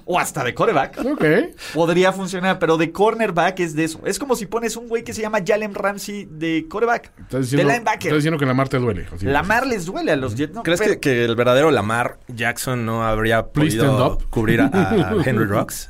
o hasta de coreback. Ok. Podría funcionar, pero de cornerback es de eso. Es como si pones un güey que se llama Jalen Ramsey de coreback. Estás De diciendo, linebacker. estás diciendo que la mar te duele. Lamar les duele a los Jets. No, ¿Crees pero- que, que el verdadero Lamar Jackson no habría Please podido cubrir a, a Henry Rocks?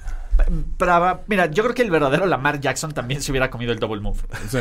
Pero, mira, yo creo que el verdadero Lamar Jackson también se hubiera comido el double move. Sí.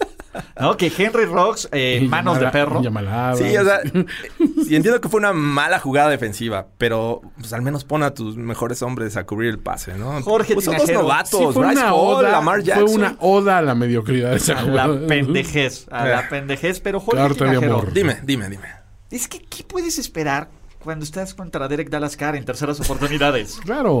¿No? Que Henry Rocks, eh, manos de perro. llamalada. Sí, o sea, y entiendo que fue una mala jugada defensiva, pero pues al menos pon a tus mejores hombres a cubrir el pase, ¿no? Jorge Pues son dos novatos, Sí, fue Bryce una Hall, oda. Lamar Jackson. Fue una oda a la mediocridad esa A jugada. la pendejez, a Eh. la pendejez, pero Jorge de Tinajero, amor. Dime, dime, dime. es que ¿qué puedes esperar cuando estás contra Derek Dallas Carr en terceras oportunidades? Claro.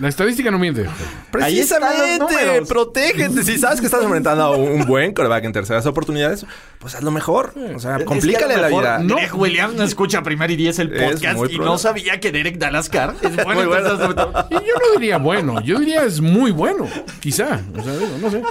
La estadística no miente. Precisamente, protégete. Si sabes que estás enfrentando a un buen coreback en terceras oportunidades, pues haz lo mejor. O sea, Es que complícale la vida. Greg Williams no escucha primer y diez el podcast y no sabía que Derek Dallas Carr es bueno. Muy en bueno. Y yo no diría bueno, yo diría es muy bueno. Quizá. O sea, no sé.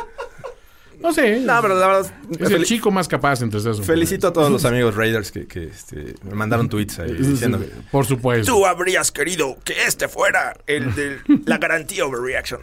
No sé. No, pero la verdad, es el chico más capaz entre esos. felicito a todos los amigos Raiders que, que, este, me mandaron tweets ahí diciendo que Por supuesto. Tú habrías querido que este fuera el de la garantía overreaction.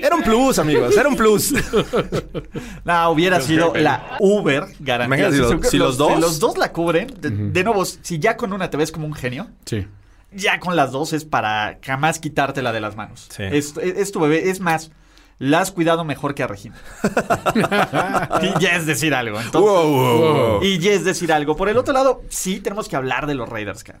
Era un plus, amigos, era un plus. No, hubiera sido la Uber garantía. Imagínate si los- si los dos- si los dos la cubren, de, de nuevo, si ya con una te ves como un genio, Sí. ya con las dos es para jamás quitártela de las manos. Sí. Es, es- es tu bebé, es más, la has cuidado mejor que a Regina. y ya es decir algo. Entonces, Wow, wow, wow. Y ya es decir algo. Por el otro lado, sí tenemos que hablar de los Raiders, cara.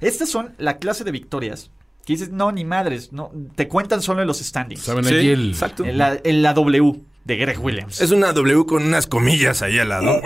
Estas son la clase de victorias que dices, no, ni madres, no, te cuentan solo en los standings. Saben Sí, el. exacto. En la, en la W de Greg Williams. Es una W con unas comillas ahí al lado.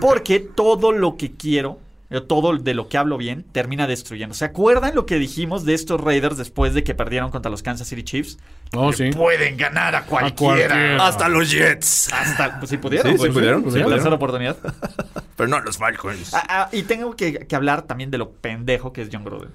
Porque todo lo que quiero, todo de lo que hablo bien, termina destruyendo. ¿Se acuerdan lo que dijimos de estos Raiders después de que perdieron contra los Kansas City Chiefs? Oh, sí. Pueden ganar a cualquiera. cualquiera. Hasta los Jets. Hasta, pues sí pudieron. Sí, sí pues, pudieron, sí oportunidad. Pero no los Falcons. Ah, ah, y tengo que, que hablar también de lo pendejo que es John Gruden.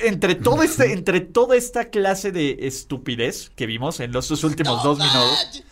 Entre, todo este, entre toda esta clase de estupidez que vimos en los sus últimos dos minutos,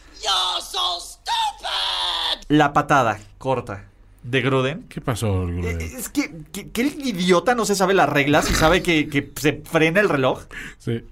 la patada corta de Gruden ¿Qué pasó, Eh, Gruden? Es que, que, que el idiota no se sabe las reglas y sabe que, que se frena el reloj. Sí.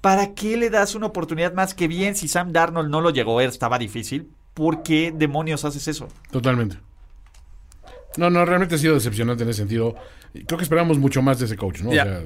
¿Para qué le das una oportunidad más que bien si Sam Darnold no lo llegó a ver? Estaba difícil. ¿Por qué demonios haces eso? Totalmente. No, no, realmente ha sido decepcionante en ese sentido. Creo que esperamos mucho más de ese coach, ¿no? Ya. O sea,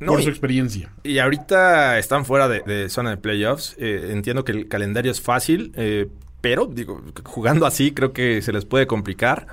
No, por y- su experiencia. Y ahorita están fuera de, de zona de playoffs. Eh, entiendo que el calendario es fácil, eh, pero digo, jugando así creo que se les puede complicar.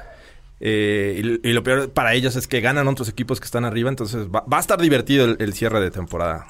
Eh, y, y lo peor para ellos es que ganan otros equipos que están arriba, entonces va, va a estar divertido el, el cierre de temporada.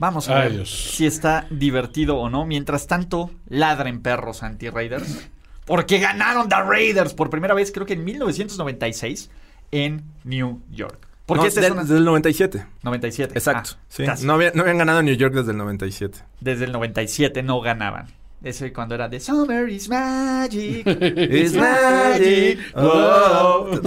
Vamos a Ay, ver Dios. si está divertido o no. Mientras tanto, ladren perros anti-Raiders. Porque ganaron the Raiders por primera vez, creo que en 1996, en New York. Porque No, este de- es una- desde el 97. 97. Exacto. Ah, sí. casi. No, había- no habían ganado en New York desde el 97. Desde el 97 no ganaban. Ese cuando era de Summer is magic. It's magic. Oh.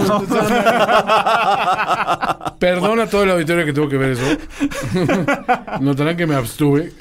Perdona a todo el auditorio que tuvo que ver eso. Notarán que me abstuve.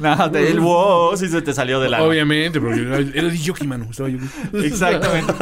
No, de- el wow sí se te salió de la. Obviamente, porque era de Yoki, mano. Estaba. Exactamente.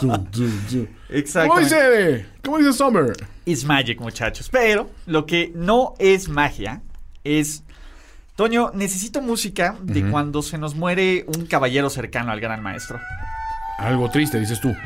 Tú. ¿Cómo Exactamente. dice? ¿Cómo dice Summer? It's magic, muchachos. Pero lo que no es magia es. Toño, necesito música de cuando se nos muere un caballero cercano al gran maestro. Algo triste, dices tú.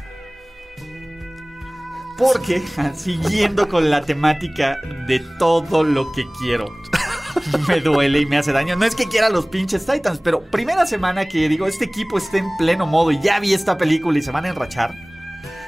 Porque, siguiendo con la temática de todo lo que quiero, me duele y me hace daño. No es que quiera los pinches Titans, pero primera semana que digo, este equipo está en pleno modo y ya vi esta película y se van a enrachar.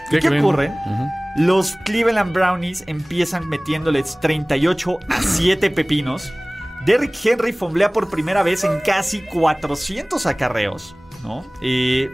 ¿Qué, ocurre? Los Cleveland Brownies empiezan metiéndoles 38 a 7 pepinos. Derrick Henry fomblea por primera vez en casi 400 acarreos, ¿no? Y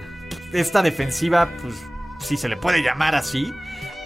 esta defensiva, pues, si se le puede llamar así,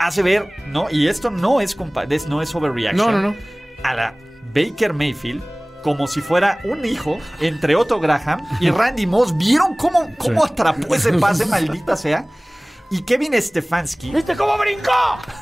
hace ver, ¿no? Y esto no es, no es overreaction. No, no, no. A la Baker Mayfield como si fuera un hijo entre Otto Graham y Randy Moss. ¿Vieron cómo, cómo Sí. atrapó ese pase, maldita sea? Y Kevin Stefanski ¿Viste cómo brincó?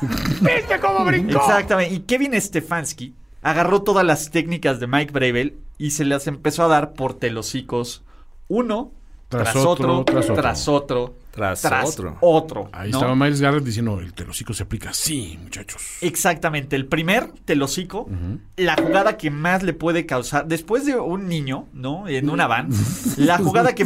¿Viste cómo brincó? Exactamente. Y Kevin Stefanski agarró todas las técnicas de Mike Bravel y se las empezó a dar por telocicos uno tras, otro, tras otro, Tras otro. otro, Ahí ¿no? estaba Miles Garrett diciendo, el telocico se aplica así, muchachos. Exactamente, el primer telocico, la jugada que más le puede causar, después de un niño, ¿no? En una van, la jugada que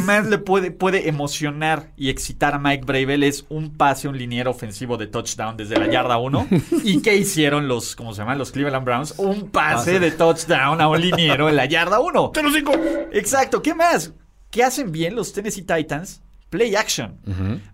más le puede, puede emocionar y excitar a Mike Bravel es un pase, un liniero ofensivo de touchdown desde la yarda 1. ¿Y qué hicieron los, cómo se llaman? Los Cleveland Browns? Un pase de touchdown a un liniero en la yarda 1. ¡Telocico! Exacto, ¿qué más? ¿Qué hacen bien los Tennessee Titans? Play action.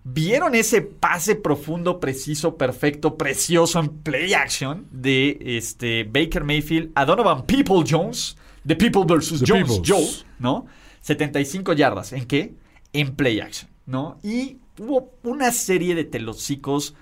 ¿Vieron ese pase profundo, preciso, perfecto, precioso en play action de este Baker Mayfield a Donovan People Jones? De People versus The Jones Peoples. Joe, ¿no? 75 yardas. ¿En qué? En play action, ¿no? Y hubo una serie de telocicos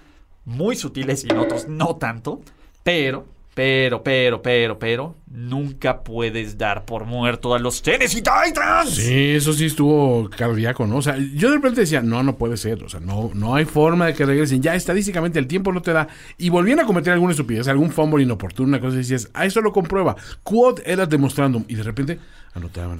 muy sutiles y en otros no tanto, pero, pero, pero, pero, pero, nunca puedes dar por muerto a los Tennessee Titans. Sí, eso sí estuvo cardíaco, ¿no? O sea, yo de repente decía, no, no puede ser. O sea, no, no hay forma de que regresen. Ya estadísticamente el tiempo no te da. Y volvían a cometer alguna estupidez, algún fumble inoportuno, una cosa y decías, ah, eso lo comprueba. Quad era demostrando. Y de repente anotaban.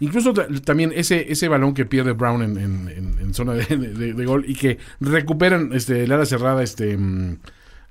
Incluso ta- también ese, ese balón que pierde Brown en, en- en- en zona de, gol y que recuperan este, el ala cerrada, este.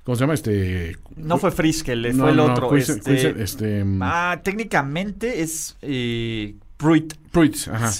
¿Cómo se llama? Este. No fue Friskel, No, fue el no, otro. Este, este, mm, ah, técnicamente es eh, Pruitt. Pruitt, ajá.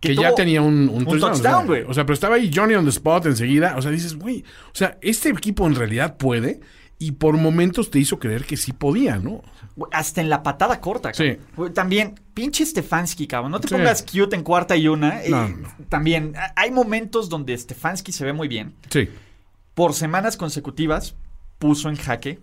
Que, ya tenía un, un un touchdown, touchdown, o sea, güey. O sea, pero estaba ahí Johnny on the spot enseguida. O sea, dices, güey, o sea, este equipo en realidad puede y por momentos te hizo creer que sí podía, ¿no? Hasta en la patada corta, cabrón. Sí. También, pinche Stefanski, cabrón. No te Sí. pongas cute en cuarta y una. eh, No. También, hay momentos donde Stefanski se ve muy bien. Sí. Por semanas consecutivas, puso en jaque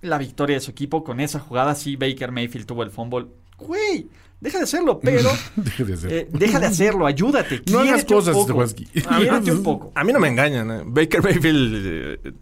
la victoria de su equipo con esa jugada. Sí, Baker Mayfield tuvo el fumble. Güey, deja de hacerlo, pero Deje de hacer. eh, deja de hacerlo, ayúdate. No hagas quiérete un cosas, poco. Stefanski. Quiérete un poco. A mí no me engañan. ¿eh? Baker Mayfield eh,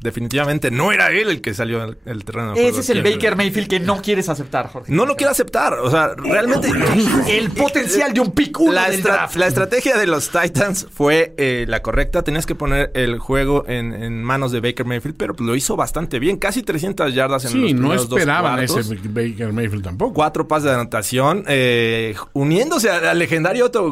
definitivamente no era él el que salió al el terreno. Ese juego es el. Baker Mayfield que no quieres aceptar, Jorge. No lo quiero aceptar. O sea, realmente. El potencial de un pick uno la, del estra- draft. la estrategia de los Titans fue eh, la correcta. Tenías que poner el juego en, en manos de Baker Mayfield, pero lo hizo bastante bien. Casi 300 yardas en los Sí, no primeros dos esperaban ese Baker Mayfield tampoco. Cuatro pases de anotación, eh, uniéndose al legendario Otto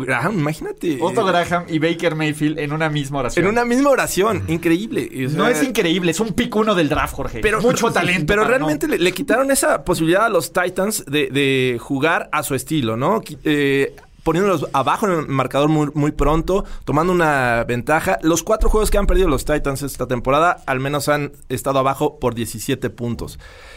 Graham. Imagínate. Otto eh, Graham y Baker Mayfield en una misma oración. En una misma oración. Increíble. Y, o No es increíble, es un pick uno del draft, Jorge. Pero, Mucho talento. Pero realmente no- le, le quitaron esa posibilidad a los Titans de, de jugar a su estilo, ¿no? Eh, poniéndolos abajo en el marcador muy, muy pronto, tomando una ventaja. Los cuatro juegos que han perdido los Titans esta temporada, al menos han estado abajo por 17 puntos.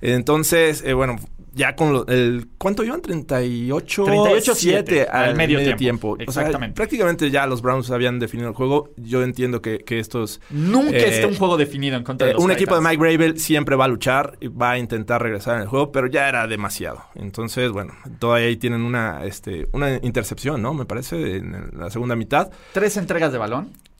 Entonces, eh, bueno, ya con lo- el... ¿Cuánto iban? 38... 38-7 al al medio medio, tiempo. tiempo. O sea, Exactamente. prácticamente ya los Browns habían definido el juego. Yo entiendo que, que estos... Nunca eh, está un juego definido en contra de eh, los un equipo de. Mike Bravel siempre va a luchar y va a intentar regresar en el juego, pero ya era demasiado. Entonces, bueno, todavía ahí tienen una, este, una intercepción, ¿no? Me parece, en la segunda mitad. Tres entregas de balón.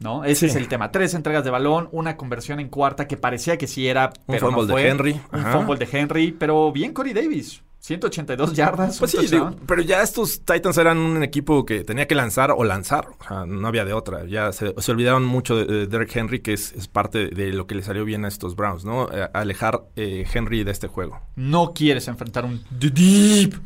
¿No? Ese es el tema. Tres entregas de balón, una conversión en cuarta que parecía que sí era, Un pero no fumble de. Henry. Un Ajá. fumble de Henry, pero bien Corey Davis. 182 yardas. Pues sí, digo, pero ya estos Titans eran un equipo que tenía que lanzar o lanzar. O sea, no había de otra. Ya se, se olvidaron mucho de, de Derek Henry, que es, es parte de lo que le salió bien a estos Browns, ¿no? Eh, alejar eh, Henry de este juego. No quieres enfrentar un Deep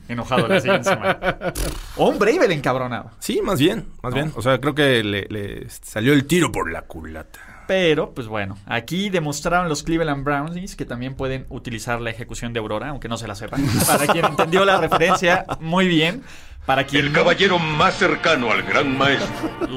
enojado la siguiente semana. O un Bravel encabronado. Sí, más bien, más bien. O sea, creo que le, le salió el tiro por la culata. Pero, pues bueno, aquí demostraron los Cleveland Brownies que también pueden utilizar la ejecución de Aurora, aunque no se la sepan. Para quien entendió la referencia, muy bien. Para quien El no, caballero más cercano al gran maestro.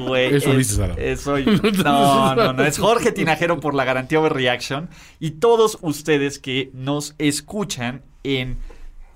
güey, Es Ara. es soy- No, no, no. Es Jorge Tinajero por la garantía Overreaction. Y todos ustedes que nos escuchan en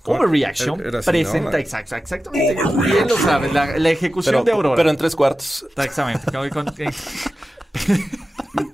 Overreaction Era así, presenta ¿no? exact- exactamente. Bien lo sabes, la, la ejecución de Aurora. pero en tres cuartos. Exactamente. Con- con-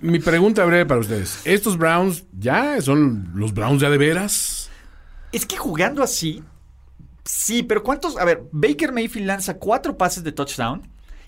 Mi pregunta breve para ustedes. ¿Estos Browns ya son los Browns ya de veras? Es que jugando así, sí, pero ¿cuántos? A ver, Baker Mayfield lanza cuatro pases de touchdown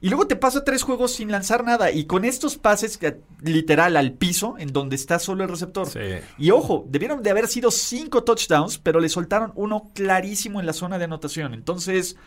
y luego te pasa tres juegos sin lanzar nada y con estos pases literal al piso en donde está solo el receptor. Sí. Y ojo, debieron de haber sido cinco touchdowns, pero le soltaron uno clarísimo en la zona de anotación. Entonces,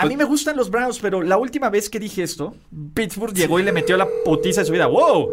a Pues mí me gustan los Browns, pero la última vez que dije esto, Pittsburgh llegó y le metió la putiza de su vida. ¡Wow!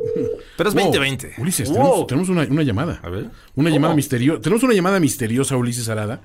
Pero es Wow. 2020. Ulises, Wow. tenemos, tenemos una, una llamada. A ver. Una ¿Cómo? llamada misteriosa. Tenemos una llamada misteriosa, Ulises Arada,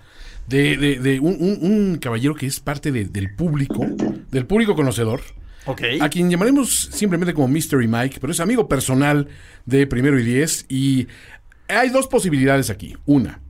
de, de- de un, un- un caballero que es parte de- del público, del público conocedor, Ok. a quien llamaremos simplemente como Mystery Mike, pero es amigo personal de Primero y Diez. Y hay dos posibilidades aquí. Una,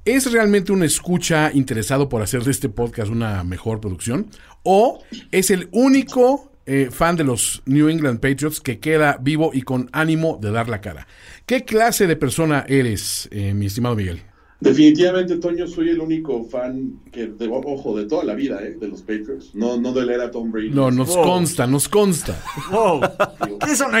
¿es realmente un escucha interesado por hacer de este podcast una mejor producción? ¿O es el único eh, fan de los New England Patriots que queda vivo y con ánimo de dar la cara? ¿Qué clase de persona eres, eh, mi estimado Miguel? Definitivamente, Toño, soy el único fan que, de, ojo, de toda la vida, ¿eh? de los Patriots. No, no de la era Tom Brady. No, nos Wow. consta, nos consta. Wow. Digo, Eso no fan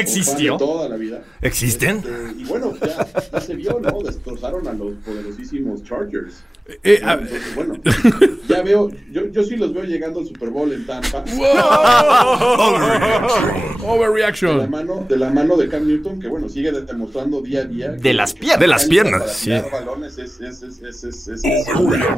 existió. De toda la vida. ¿Existen? Este, y bueno, ya, ya se vio, ¿no? Destrozaron a los poderosísimos Chargers. Eh, Entonces, bueno, ya veo, yo, yo sí los veo llegando al Super Bowl en Tampa. De la Overreaction. mano, de la mano de Cam Newton, que bueno, sigue demostrando día a día. De que- las que piernas. De las piernas, para sí. tirar balones es, es, es, es, es, es- es pura,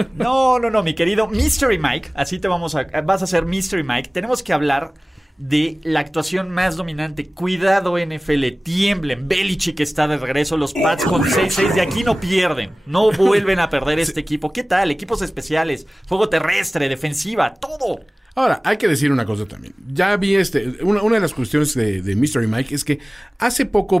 ¿no? No, no, no, mi querido Mystery Mike, así te vamos a vas a ser Mystery Mike. Tenemos que hablar de la actuación más dominante. Cuidado NFL, tiemblen. Belichick está de regreso, los Pats con 6-6 de aquí no pierden. No vuelven a perder este equipo. ¿Qué tal? Equipos especiales, juego terrestre, defensiva, todo. Ahora, hay que decir una cosa también. Ya vi este. Una, una de las cuestiones de, de Mystery Mike es que hace poco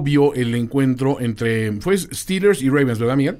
vio el encuentro entre. Fue Steelers y Ravens, ¿verdad, Miguel?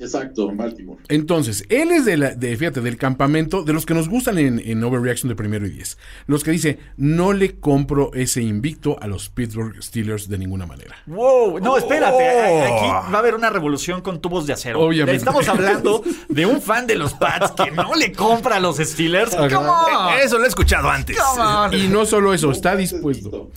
Exacto, en Baltimore. Entonces, él es de, la, de fíjate, del campamento, de los que nos gustan en, en Overreaction de primero y diez. Los que dice, no le compro ese invicto a los Pittsburgh Steelers de ninguna manera. Wow, no, espérate. a- Aquí va a haber una revolución con tubos de acero. Obviamente. Estamos hablando de un fan de los Pats que no le compra a los Steelers. Come on. Eso lo he escuchado antes. Come on. Y no solo eso, está dispuesto.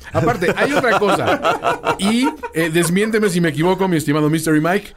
Aparte, hay otra cosa. Y eh, desmiénteme si me equivoco, mi estimado Mystery Mike.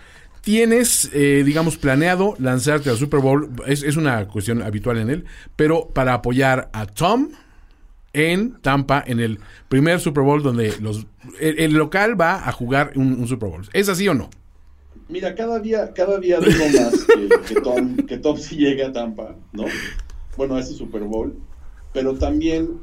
Tienes, eh, digamos, planeado lanzarte al Super Bowl. Es, una cuestión habitual en él. Pero para apoyar a Tom en Tampa en el primer Super Bowl donde los el, local va a jugar un, Super Bowl. ¿Es así o no? Mira, cada día, cada día digo más que, Tom, que Tom sí llegue a Tampa, ¿no? Bueno, a ese Super Bowl. Pero también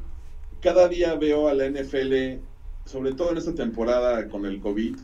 cada día veo a la NFL, sobre todo en esta temporada con el COVID,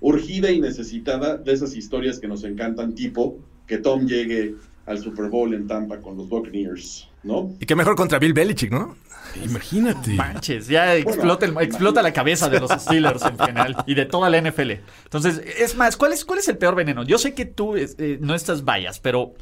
urgida y necesitada de esas historias que nos encantan, tipo que Tom llegue al Super Bowl en Tampa con los Buccaneers, ¿no? Y qué mejor contra Bill Belichick, ¿no? Imagínate. Manches, ya explota, el- explota la cabeza de los Steelers en general y de toda la NFL. Entonces, es más, ¿cuál es, cuál es el peor veneno? Yo sé que tú eh, no estás vayas, pero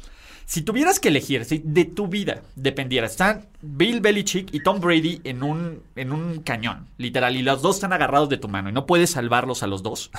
si tuvieras que elegir, si de tu vida dependiera, están Bill Belichick y Tom Brady en un, en un cañón, literal, y los dos están agarrados de tu mano y no puedes salvarlos a los dos,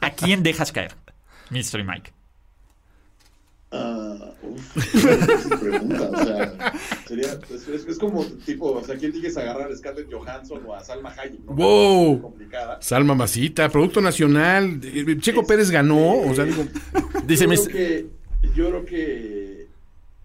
¿a quién dejas caer? Mystery Mike. Ah, uf, pregunta, o sea, sería, es, es- es como tipo, o sea, ¿quién tienes que agarrar a Scarlett Johansson o a Salma Hayek? ¿no? Wow. Complicada. Salma Masita, Producto Nacional. Checo Pérez ganó. O sea, digo, Dice yo creo que,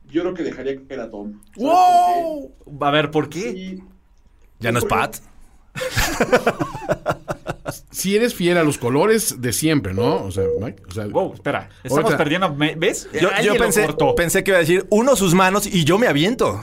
yo creo que, yo dejaría que era Tom. ¿Sabes ¡Wow! A ver, ¿por qué? Sí, Ya no es Pat. si eres fiel a los colores de siempre, ¿no? O sea, Mike, o sea, Wow, espera. Estamos ahorita- perdiendo. ¿Ves? Yo, yo lo pensé, cortó. pensé que iba a decir uno sus manos y yo me aviento.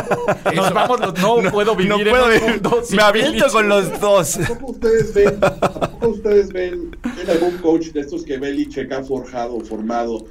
Nos vamos, los- no, puedo vivir no en puedo un vivir. mundo Me aviento con los dos. ¿A poco ustedes ven, a poco ustedes ven en algún coach de estos que Belichick ha forjado, formado,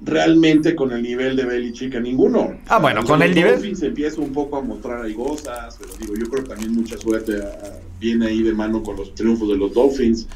realmente con el nivel de Belichick? A ninguno. Ah, bueno, Los con el nivel- Dolphins empieza un poco a mostrar ahí cosas, pero digo, yo creo que también mucha suerte ah, viene ahí de mano con los triunfos de los Dolphins.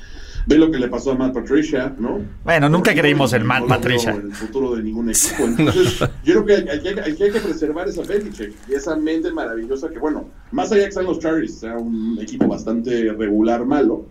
Ve lo que le pasó a Matt Patricia, ¿no? Bueno, nunca creímos en Matt Patricia. En el futuro de ningún equipo. Entonces, yo creo que hay, hay- hay- hay que preservar esa Belichick y esa mente maravillosa que, bueno, más allá que sean los Chargers, sea un equipo bastante regular, malo,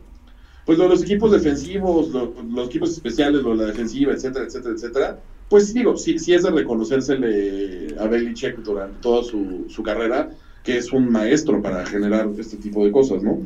pues lo de los equipos defensivos, lo- los equipos especiales, lo de la defensiva, etcétera, etcétera, etcétera, pues digo, sí, sí es de reconocérsele a Belichick durante toda su, su carrera, que es un maestro para generar este tipo de cosas, ¿no?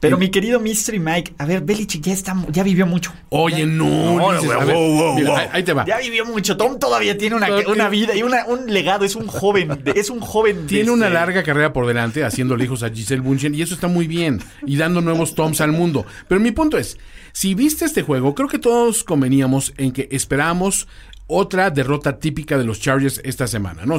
Pero mi querido Mystery Mike, a ver, Belichick ya está, ya vivió mucho. Oye, no. No, dices, a ver, wow, wow, mira, wow. ahí- ahí te va. Ya vivió mucho. Tom todavía tiene una, una vida y una- un legado. Es un joven. de- es un joven. Tiene una este- larga carrera por delante haciéndole hijos a Giselle Bunchen y eso está muy bien y dando nuevos toms al mundo. Pero mi punto es, si viste este juego, creo que todos conveníamos en que esperábamos otra derrota típica de los Chargers esta semana, ¿no? O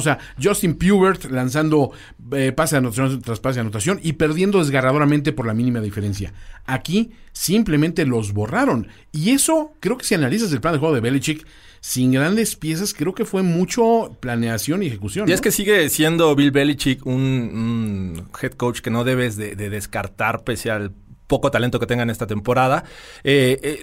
sea, Justin Pubert lanzando eh, pase de anotación tras pase de anotación y perdiendo desgarradoramente por la mínima diferencia. Aquí simplemente los borraron. Y eso, creo que si analizas el plan de juego de Belichick, sin grandes piezas, creo que fue mucho planeación y ejecución. Y es que sigue siendo Bill Belichick un, un head coach que no debes de, de descartar pese al poco talento que tenga en esta temporada. Eh, eh,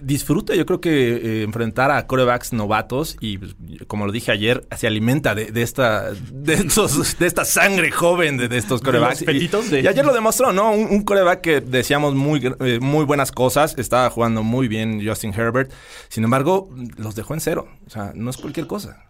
disfruta, yo creo que eh, enfrentar a corebacks novatos y, pues, como lo dije ayer, se alimenta de, de esta de, estos, de esta sangre joven de, de estos corebacks. y, de- y ayer lo demostró, ¿no? Un, un coreback que decíamos muy, eh, muy buenas cosas, estaba jugando muy bien Justin Herbert. Sin embargo, los dejó en cero. O sea, no es cualquier cosa.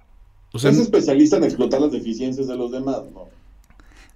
O sea, es especialista en explotar las deficiencias de los demás, ¿no?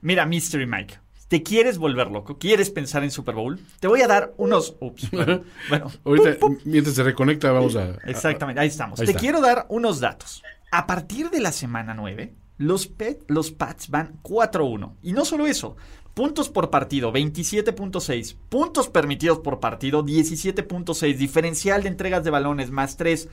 Mira, Mystery Mike. ¿Te quieres volver loco? ¿Quieres pensar en Super Bowl? Te voy a dar unos. Ups. Bueno, bueno. Ahorita, mientras se reconecta, vamos a. Exactamente, ahí estamos. Ahí Te está. quiero dar unos datos. A partir de la semana 9, los, Pet- los Pats van 4-1. Y no solo eso, puntos por partido 27.6, puntos permitidos por partido 17.6, diferencial de entregas de balones más 3,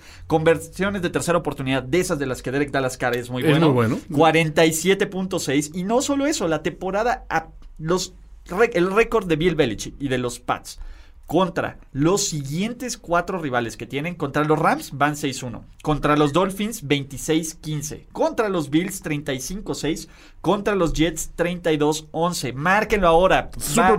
conversiones de tercera oportunidad, de esas de las que Derek Dalascar es muy Es bueno. muy bueno. 47.6. Y no solo eso, la temporada, a- los, re- el récord de Bill Belichick y de los Pats contra los siguientes cuatro rivales que tienen. Contra los Rams van 6-1. Contra los Dolphins 26-15. Contra los Bills 35-6. Contra los Jets 32-11. Márquenlo ahora. Super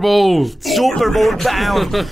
Bowl. Super Bowl down.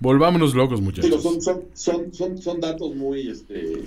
Volvámonos locos, Digo, muchachos. son, son, son, son, son datos muy, este,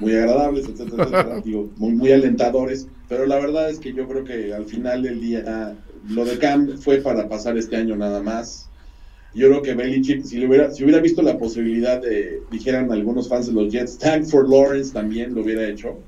muy agradables, etcétera, etcétera, digo, muy, muy alentadores, pero la verdad es que yo creo que al final del día lo de Cam fue para pasar este año nada más. Yo creo que Belichick, si, le hubiera, si hubiera visto la posibilidad de, dijeran algunos fans de los Jets, Tank for Lawrence también lo hubiera hecho.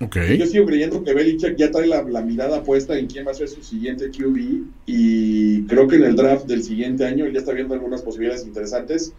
Ok. Yo sigo creyendo que Belichick ya trae la, la mirada puesta en quién va a ser su siguiente QB y creo que en el draft del siguiente año él ya está viendo algunas posibilidades interesantes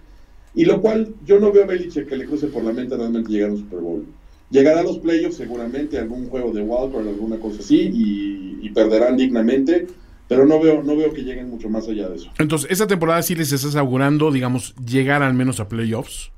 y lo cual yo no veo a Belichick que le cruce por la mente realmente llegar a un Super Bowl. Llegará a los playoffs seguramente, algún juego de wildcard, alguna cosa así y, y perderán dignamente, pero no veo, no veo que lleguen mucho más allá de eso. Entonces, esta temporada sí les estás augurando, digamos, llegar al menos a playoffs.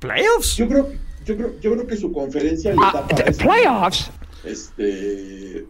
¿Playoffs? Yo creo, yo creo, yo creo que su conferencia le da para eso. Playoffs? este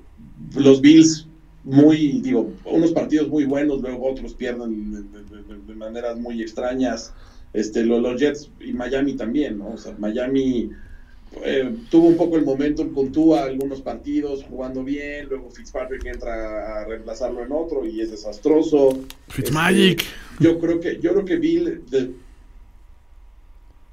los Bills muy digo unos partidos muy buenos luego otros pierden de, de- de- de maneras muy extrañas este lo- los Jets y Miami también no o sea Miami eh, tuvo un poco el momento con Tua algunos partidos jugando bien luego Fitzpatrick entra a reemplazarlo en otro y es desastroso Fitzmagic. Este, yo creo que yo creo que Bill de-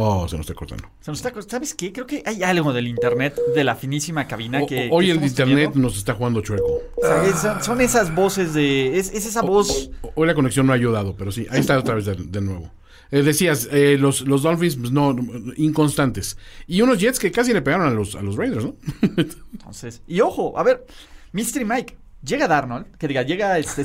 Oh, se nos está cortando. Se nos está ¿Sabes qué? Creo que hay algo del internet de la finísima cabina O- que. hoy que el internet nos está jugando chueco. O sea, es- son, esas voces de. Es, es esa voz. Hoy la conexión no ha ayudado, pero sí, ahí está otra vez de, de nuevo. Eh, decías, eh, los, los Dolphins, pues, no, inconstantes. Y unos Jets que casi le pegaron a los, a los Raiders, ¿no? Entonces. Y ojo, a ver, Mystery Mike. Llega Darnold, que diga, llega este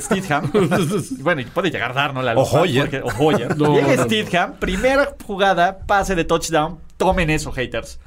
Steedham. bueno, y puede llegar Darnold a los O Hoyer. porque- O Hoyer. No, llega no, no. Steedham, primera jugada, pase de touchdown. Tomen eso, haters.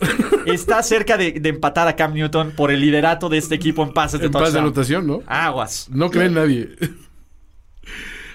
Está cerca de, de empatar a Cam Newton por el liderato de este equipo en pases de En paz de touchdown. anotación, ¿no? Aguas. No cree nadie.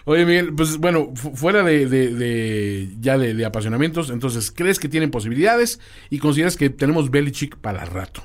Oye, Miguel, pues bueno, fu- fuera de, ya de, apasionamientos, entonces, ¿crees que tienen posibilidades y consideras que tenemos Belichick para rato?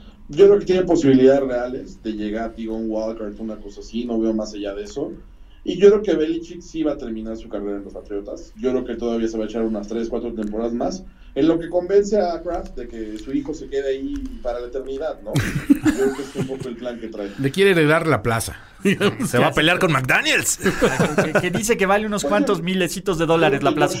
Yo creo que tiene posibilidades reales de llegar, digo, un wildcard, una cosa así, no veo más allá de eso. Y yo creo que Belichick sí va a terminar su carrera en los Patriotas. Yo creo que todavía se va a echar unas 3, 4 temporadas más. En lo que convence a Kraft de que su hijo se quede ahí para la eternidad, ¿no? Yo creo que es un poco el plan que trae. Le quiere heredar la plaza. Se va a pelear con McDaniels. que, que dice que vale unos cuantos milecitos de dólares la plaza. Yo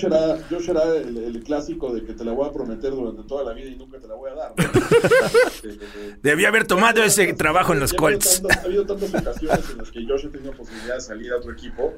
será, yo será el, el clásico de que te la voy a prometer durante toda la vida y nunca te la voy a dar. ¿no? Este, de- de- Debía haber tomado ese trabajo en los Colts. ha habido tantas ocasiones en las que Josh ha tenido posibilidad de salir a otro equipo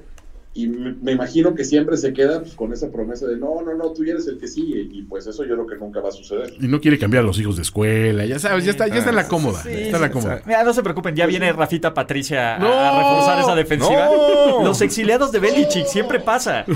y me, me imagino que siempre se queda pues, con esa promesa de no, no, no, tú ya eres el que sigue y pues eso yo creo que nunca va a suceder. Y no quiere cambiar a los hijos de escuela, ya sabes, ya está, ya está en la cómoda. Sí, está en la sí, cómoda. Mira, no se preocupen, ya viene Rafita Patricia a, No, a reforzar esa defensiva. no. Los exiliados de Belichick, siempre pasa.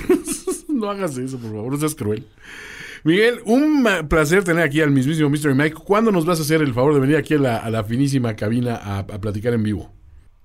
No hagas eso, por favor, no seas cruel. Miguel, un placer tener aquí al mismísimo Mr. Mike. ¿Cuándo nos vas a hacer el favor de venir aquí a la, a la finísima cabina a, a platicar en vivo?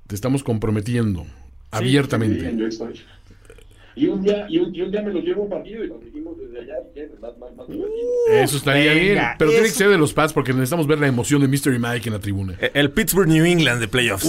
Te estamos comprometiendo abiertamente. Bien, yo estoy. Y un día, y un, y un día me lo llevo a un partido y competimos desde allá, y qué, más, más, más divertido. Eso estaría Venga, bien. Pero tiene que eso- ser de los Pats porque necesitamos ver la emoción de Mr. Mike en la tribuna. Eh, El Pittsburgh New England de playoffs.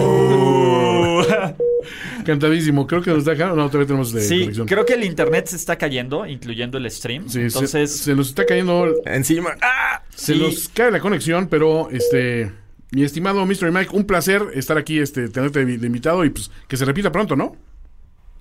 ¡Wow! Cantadísimo. Creo que nos está dejando. No, todavía tenemos de Sí, conexión. creo que el internet se está cayendo, incluyendo el stream. Sí, se- Entonces, se, nos está cayendo. Encima. ¡Ah! Se Sí. nos cae la conexión, pero este. Mi estimado Mr. Mike, un placer estar aquí, este, tenerte de de invitado y pues que se repita pronto, ¿no?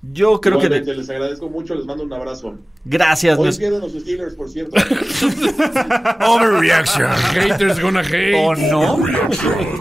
Yo creo que... Igualmente, les agradezco mucho, les mando un abrazo. Gracias. Hoy nos- pierden los Steelers, por cierto. Overreaction. Haters gonna hate. ¿O no?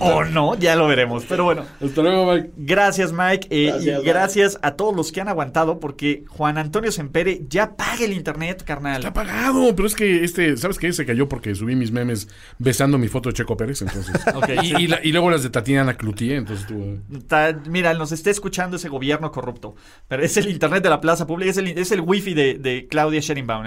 ¿O no? Ya lo veremos. Pero bueno, Hasta luego, Mike. gracias Mike. eh, Gracias, y Mike. gracias a todos los que han aguantado porque Juan Antonio Sempere ya paga el internet, carnal. Está apagado, pero es que este, ¿sabes qué? Se cayó porque subí mis memes besando mi foto de Checo Pérez, entonces. Y, la- y luego las de Tatiana Cloutier, entonces. Está- mira, nos está escuchando ese gobierno corrupto. Pero es el internet de la plaza pública, es el, es el wifi de, de Claudia Sheinbaum.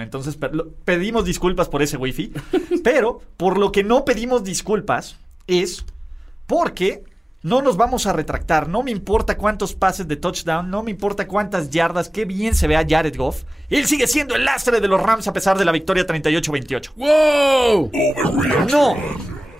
Entonces per- lo- pedimos disculpas por ese wifi. pero por lo que no pedimos disculpas es porque no nos vamos a retractar. No me importa cuántos pases de touchdown, no me importa cuántas yardas, qué bien se vea Jared Goff. Él sigue siendo el lastre de los Rams a pesar de la victoria 38-28. ¡Wow! No,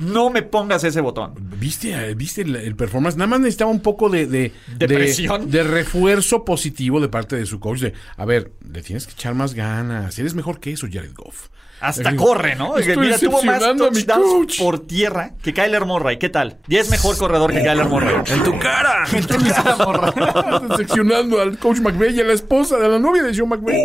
no me pongas ese botón. ¿Viste, ¿Viste el, el performance? Nada más necesitaba un poco de, de, ¿De presión? de refuerzo positivo de parte de su coach. De, a ver, le tienes que echar más ganas. Eres mejor que eso, Jared Goff. Hasta corre, ¿no? Estoy Mira, tuvo más touchdowns por tierra que Kyler Murray. ¿Qué tal? Ya es mejor corredor que Kyler Murray. ¡En tu cara! Estás decepcionando al coach McVeigh y a la esposa de la novia de Joe McVeigh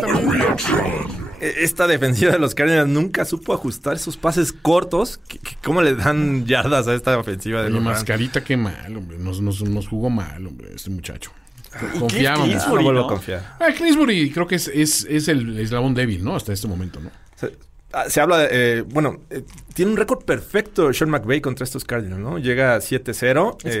también. Eh, Esta defensiva de los Cardinals nunca supo ajustar esos pases cortos. ¿Qué- qué- ¿Cómo le dan yardas a esta ofensiva de Oye, los Rams? mascarita, qué mal, hombre. Nos, nos, nos jugó mal, hombre, este muchacho. Cliff Confiábamos. Ah, Kingsbury, no vuelvo ¿no? a confiar. Ah, Clinsbury creo que es, es, es el eslabón débil, ¿no? Hasta este momento, ¿no? Se, ah, se habla de... eh, bueno, eh, tiene un récord perfecto Sean McVay contra estos Cardinals, ¿no? Llega a 7-0. Es eh,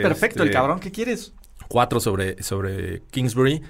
perfecto el este, cabrón. ¿Qué quieres? 4 sobre, sobre Kingsbury.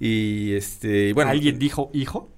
Y este... Bueno, ¿Alguien dijo hijo?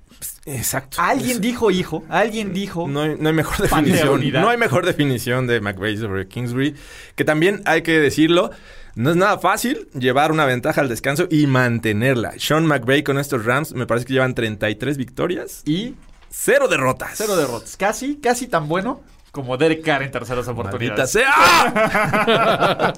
Exacto. ¿Alguien Es- dijo hijo? ¿Alguien dijo? No hay, no hay mejor definición. No hay mejor definición de McVay sobre Kingsbury. Que también hay que decirlo. No es nada fácil llevar una ventaja al descanso y mantenerla. Sean McVay con estos Rams me parece que llevan 33 victorias Y cero derrotas. cero derrotas. Casi, casi tan bueno como Derek Carr en terceras oportunidades. sea.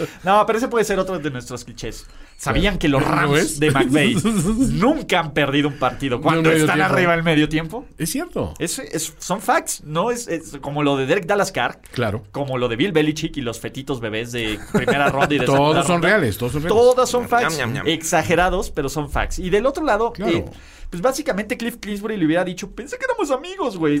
No, pero ese puede ser otro de nuestros clichés. ¿Sabían que los ¿No Rams de McVay nunca han perdido un partido cuando están tiempo. arriba al medio tiempo? Es cierto. Es, es- son facts, no es, es como lo de Derek Dallas Carr, Claro. como lo de Bill Belichick y los fetitos bebés de primera ronda y de segunda Todos son ronda. reales, todos son reales. Todas son facts. Ñam, ñam, ñam. Exagerados, pero son facts. Y del otro lado, Claro. eh, pues básicamente Cliff Clinsbury le hubiera dicho, pensé que éramos amigos, güey.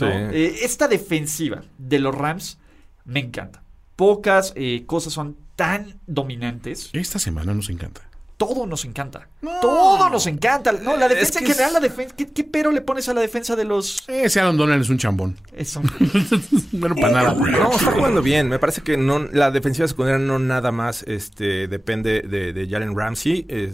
Eh, esta defensiva de los Rams me encanta. Pocas eh, cosas son tan dominantes. Esta semana nos encanta. Todo nos encanta. Todo nos encanta. No, la defensa que en general, es- la defensa. ¿qué, qué pero le pones a la defensa de los... Ese Aaron Donald es un chambón. Eso. Bueno, para nada. No, está jugando bien. Me parece que no, la defensiva secundaria no nada más este, depende de, de Jalen Ramsey. Eh,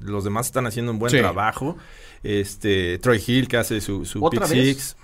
los demás están haciendo un buen Sí. trabajo. Este, Troy Hill que hace su, su ¿Otra pick vez? six.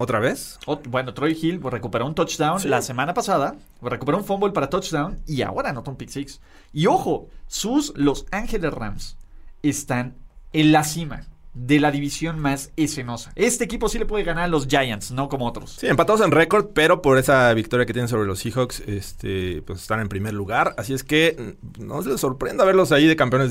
¿Otra vez? Bueno, Troy Hill recuperó un touchdown la semana pasada, recuperó un fumble para touchdown y ahora anotó un pick six. Y ojo, sus Los Ángeles Rams están en la cima de la división más escenosa. Este equipo sí le puede ganar a los Giants, no como otros. Sí, empatados en récord, pero por esa victoria que tienen sobre los Seahawks, este, pues están en primer lugar. Así es que no se les sorprenda verlos ahí de campeones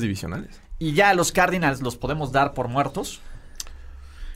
divisionales. Y ya los Cardinals los podemos dar por muertos.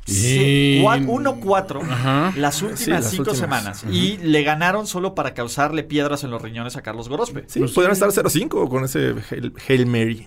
Y- Sí, cua- 1-4 Ajá. las últimas Sí, las cinco últimas. semanas. Y le ganaron solo para causarle piedras en los riñones a Carlos Gorospe. Sí, podrían estar 0-5 con ese Hail, Hail Mary.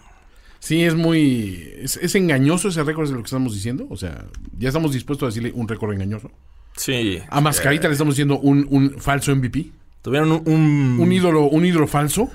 Sí, es muy. Es, es engañoso ese récord de lo que estamos diciendo. O sea, ya estamos dispuestos a decirle un récord engañoso. Sí. A Mascarita le estamos diciendo un, un falso MVP. Tuvieron un, un- Un ídolo, un ídolo falso.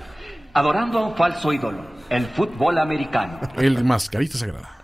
Adorando a un falso ídolo, el fútbol americano. El Mascarita Sagrada.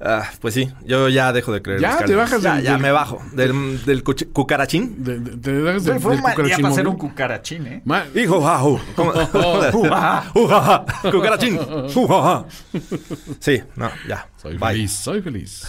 Ah, pues sí, yo ya dejo de creer. Ya, te bajas Ya, del- ya del- me bajo. Del, del cuch- cucarachín. De, de- te das del- Fue un mal día cucarachín para ser un cucarachín, ¿eh? Ma- Hijo, jau. ¿Cómo? Ujaja. Ujaja. Cucarachín. Sí, no, ya. Soy Bye. feliz, soy feliz.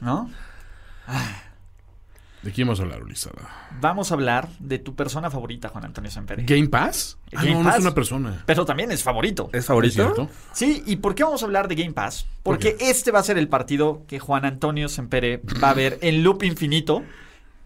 ¿No? ¿De quién vamos a hablar, Ulises? Vamos a hablar de tu persona favorita, Juan Antonio Sempere. ¿Game Pass? Ah, Game no, no es una persona. Pero también es favorito. ¿Es ¿Es favorito? cierto? Sí, ¿y por qué vamos a hablar de Game Pass? ¿Por Porque este va a ser el partido que Juan Antonio Sempere va a ver en loop infinito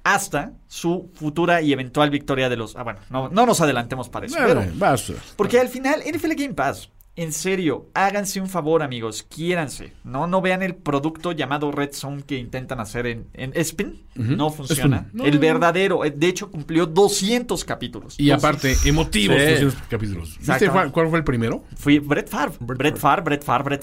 hasta su futura y eventual victoria de los... Ah, bueno, no, no nos adelantemos para eso. pero- Eh, basta. porque al final, NFL Game Pass, en serio, háganse un favor, amigos, quiéranse. No, no vean el producto llamado Red Zone que intentan hacer en, en Spin. No funciona. No, el no, verdadero, eh, de hecho, cumplió 200 capítulos. Y 200. aparte, emotivos Sí. 200 capítulos. ¿Viste Exacto. cuál, cuál fue el primero? Fui Brett Favre. Brett Favre, Brett Favre, Brett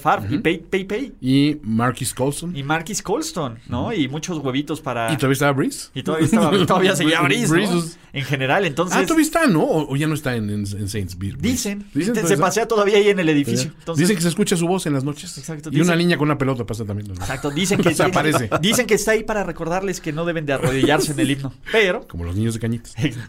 Favre. Y Pay, Pay, Pay. Y Marquis Colson. Y Marquis Colston, ¿no? Y muchos huevitos para... ¿Y todavía estaba Breeze? y todavía, estaba- todavía seguía Breeze, ¿no? En general, entonces... Ah, todavía está, ¿no? O, o ya no está en, en- en Saints. Breeze? Dicen, Dicen, se pasea todavía ahí en el edificio. Entonces, Dicen que se escucha su voz en las noches. Exacto, Y una dicen- niña con una pelota pasa también. ¿no? Exacto, dicen que, Se aparece. dicen que está ahí para recordarles que no deben de arrodillarse en el himno. Pero, Como los niños de cañitas.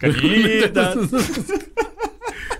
cañitas.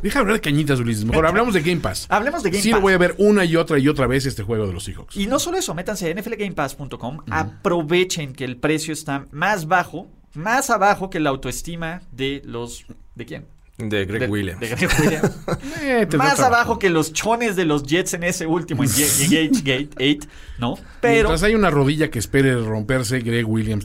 Deja de hablar de cañitas, Ulises. Mejor hablamos de Game Pass. Hablemos de Game sí, Pass. lo voy a ver una y otra y otra vez este juego de los Seahawks. Y no solo eso, métanse a nflgamepass.com, aprovechen que el precio está más bajo, más abajo que la autoestima de los... ¿De quién? De Greg De- Williams. de Greg Williams. Eh, más abajo que los chones de los Jets en ese último Engage Gate 8, ¿no? Pero Mientras hay una rodilla que espere romperse, Greg Williams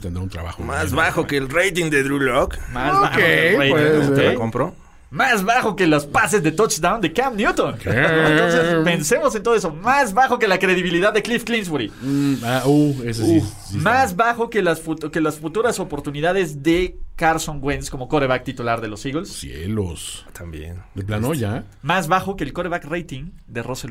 tendrá un trabajo. Más bajo que el rating de Drew Lock. más bajo que el. ¿Te la compro? Más bajo que los pases de touchdown de Cam Newton. ¿Qué? Entonces, pensemos en todo eso. Más bajo que la credibilidad de Cliff Clinsbury. Mm, ah, uh, ese sí. sí está. Más bajo que las, que las futuras oportunidades de Carson Wentz como coreback titular de los Eagles. Cielos. También. De plano ya. Más bajo que el coreback rating de Russell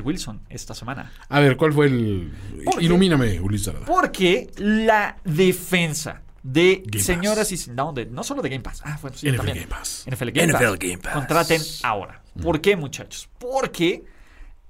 Wilson esta semana. A ver, ¿cuál fue el. Ilumíname, Ulises Arada. Porque la defensa de Game señoras y se- no, de- no solo de Game Pass. Ah, bueno, sí, NFL también. Game Pass. NFL Game NFL Pass. Game Pass. Contraten ahora. ¿Por qué, muchachos? Porque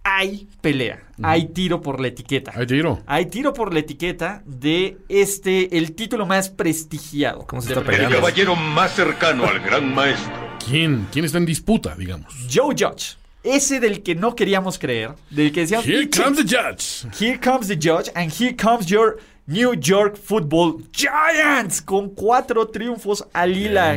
hay pelea, hay tiro por la etiqueta. Te tiro. Hay tiro por la etiqueta de este, el título más prestigiado. ¿Cómo se está la El peleando? caballero más cercano al gran maestro. ¿Quién? ¿Quién está en disputa, digamos? Joe Judge. Ese del que no queríamos creer, del que decíamos... Here "Pinche- comes the judge. Here comes the judge and here comes your New York Football Giants con cuatro triunfos al hila,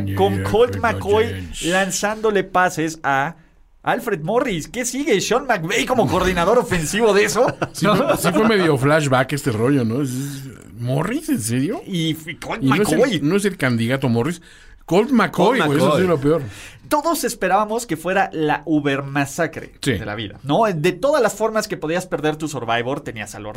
Yeah, con York Colt McCoy Giants. lanzándole pases a Alfred Morris. ¿Qué sigue? Sean McVay como coordinador ofensivo de eso. Sí, ¿No? fue, sí fue medio flashback este rollo, ¿no? Es- es- ¿Morris? ¿En serio? Y Colt Y no es, McCoy. el, no es el candidato Morris. Colt McCoy, Colt güey, eso McCoy. sí es lo peor. Todos esperábamos que fuera la uber masacre Sí. de la vida, ¿no? De todas las formas que podías perder tu Survivor, tenías a los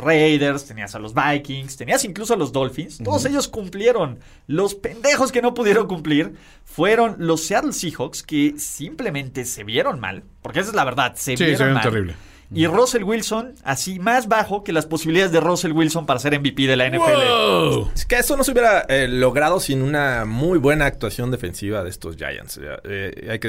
Raiders, tenías a los Vikings, tenías incluso a los Dolphins. Todos ellos cumplieron. Los pendejos que no pudieron cumplir fueron los Seattle Seahawks que simplemente se vieron mal, porque esa es la verdad, se Sí, se vieron ven mal. terrible. Y Russell Wilson, así más bajo que las posibilidades de Russell Wilson para ser MVP de la NFL. ¡Wow! Es que eso no se hubiera eh, logrado sin una muy buena actuación defensiva de estos Giants. Eh, eh, hay que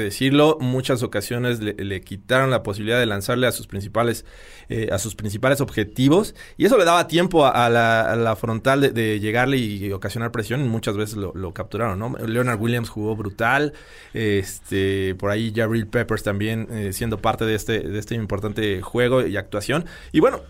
decirlo, muchas ocasiones le, le quitaron la posibilidad de lanzarle a sus principales, eh, a sus principales objetivos y eso le daba tiempo a, la, a la frontal de, llegarle y, ocasionar presión y muchas veces lo, capturaron. ¿no? Leonard Williams jugó brutal, este, por ahí Jabril Peppers también eh, siendo parte de este, de este importante juego y actuación. Y bueno,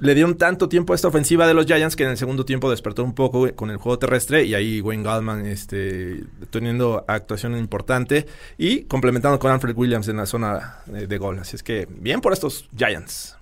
le dieron tanto tiempo a esta ofensiva de los Giants que en el segundo tiempo despertó un poco con el juego terrestre y ahí Wayne Gallman este, teniendo actuación importante y complementando con Alfred Williams en la zona de, de gol. Así es que bien por estos Giants.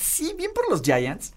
Sí, bien por los Giants.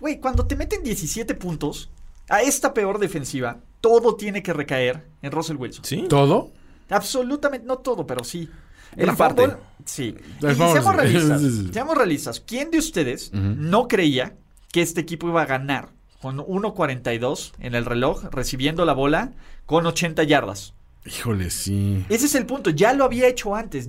Güey, cuando te meten 17 puntos a esta peor defensiva, todo tiene que recaer en Russell Wilson. ¿Sí? ¿Todo? Absolutamente, no todo, pero sí. Gran parte. fútbol, sí. Y seamos realistas. Seamos realistas. ¿Quién de ustedes no creía que este equipo iba a ganar con 1.42 en el reloj, recibiendo la bola con 80 yardas? Híjole, sí. Ese es el punto. Ya lo había hecho antes,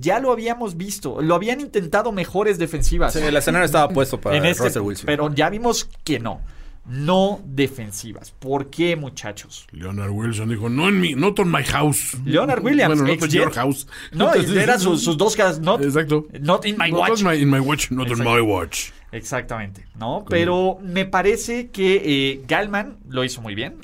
ya lo habíamos visto. Lo habían intentado mejores defensivas. Sí, el escenario estaba puesto para en este, Russell Wilson. pero ya vimos que no. No defensivas. ¿Por qué, muchachos? Leonard Wilson dijo, no en mi, not on my house. Leonard Williams, Bueno, not on your house. No, eran sus, sus dos caras. Not, Exacto. not in my Not watch. on my- in my watch, not on my watch. Exactamente, ¿no? Pero me parece que eh, Galman lo hizo muy bien.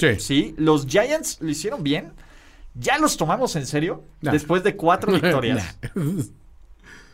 Sí. Los Giants lo hicieron bien. ¿Ya los tomamos en serio? Después de cuatro victorias.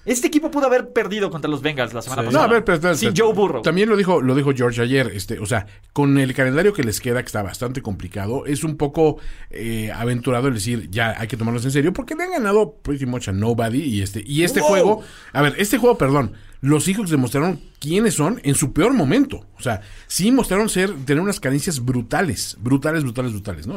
Este equipo pudo haber perdido contra los Bengals la semana No, pasada. a ver, pero, Sin. Joe Burrow. También lo dijo, lo dijo George ayer. Este, o sea, con el calendario que les queda, que está bastante complicado, es un poco eh, aventurado el decir, ya hay que tomarlos en serio, porque le han ganado pretty much a nobody. Y este, y este Wow. juego, a ver, este juego, perdón, los Seahawks demostraron quiénes son en su peor momento. O sea, sí mostraron ser, tener unas carencias brutales, brutales, brutales, brutales, ¿no?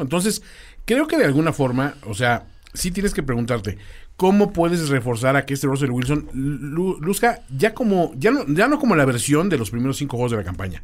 Entonces, creo que de alguna forma, o sea, sí tienes que preguntarte, ¿cómo puedes reforzar a que este Russell Wilson lu- luzca ya como, ya no, ya no como la versión de los primeros cinco juegos de la campaña?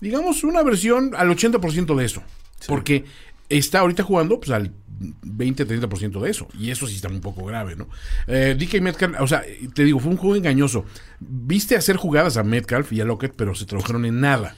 Digamos una versión al 80% de eso. Porque está ahorita jugando pues al 20-30% de eso. Y eso sí está un poco grave, ¿no? Eh, DK Metcalf, o sea, te digo, fue un juego engañoso. Viste hacer jugadas a Metcalf y a Lockett, pero se tradujeron en nada.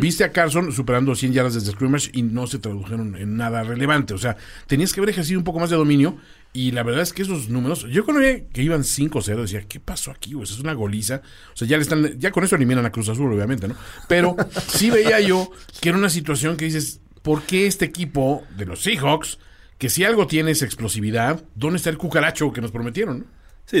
Viste a Carson superando 100 yardas desde scrimmage y no se tradujeron en nada relevante. O sea, tenías que haber ejercido un poco más de dominio. Y la verdad es que esos números, yo cuando vi que iban 5-0, decía, ¿qué pasó aquí? Eso es una goliza. O sea, ya le están, ya con eso eliminan a Cruz Azul, obviamente, ¿no? Pero sí veía yo que era una situación que dices, ¿por qué este equipo de los Seahawks, que si algo tiene es explosividad, ¿dónde está el cucaracho que nos prometieron? no? Sí,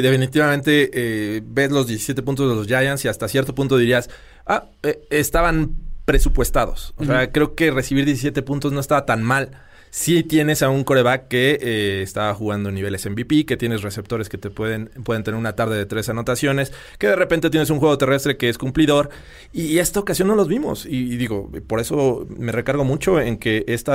definitivamente eh, ves los 17 puntos de los Giants y hasta cierto punto dirías, ah, eh, estaban presupuestados. O sea, creo que recibir 17 puntos no estaba tan mal. Sí tienes a un coreback que eh, estaba jugando niveles MVP, que tienes receptores que te pueden, pueden tener una tarde de tres anotaciones, que de repente tienes un juego terrestre que es cumplidor. Y esta ocasión no los vimos. Y, digo, por eso me recargo mucho en que esta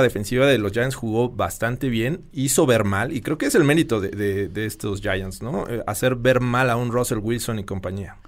defensiva de los Giants jugó bastante bien, hizo ver mal, y creo que es el mérito de estos Giants, ¿no? Eh, hacer ver mal a un Russell Wilson y compañía.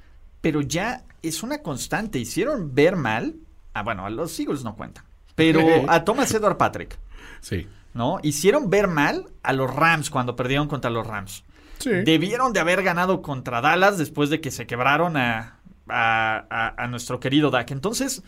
Pero ya es una constante. Hicieron ver mal. Ah, bueno, a los Eagles no cuentan. Pero a Thomas Edward Patrick. Sí. ¿no? Hicieron ver mal a los Rams cuando perdieron contra los Rams. Sí. Debieron de haber ganado contra Dallas después de que se quebraron a, a, a- a nuestro querido Dak. Entonces,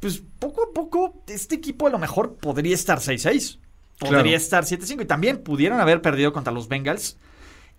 pues poco a poco, este equipo a lo mejor podría estar 6-6. Podría Claro. estar 7-5. Y también pudieron haber perdido contra los Bengals.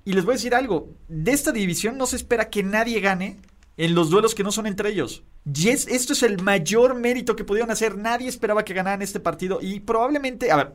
Y les voy a decir algo. De esta división no se espera que nadie gane en los duelos que no son entre ellos. Y es- esto es el mayor mérito que pudieron hacer. Nadie esperaba que ganaran este partido. Y probablemente, a ver,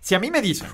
si a mí me dicen,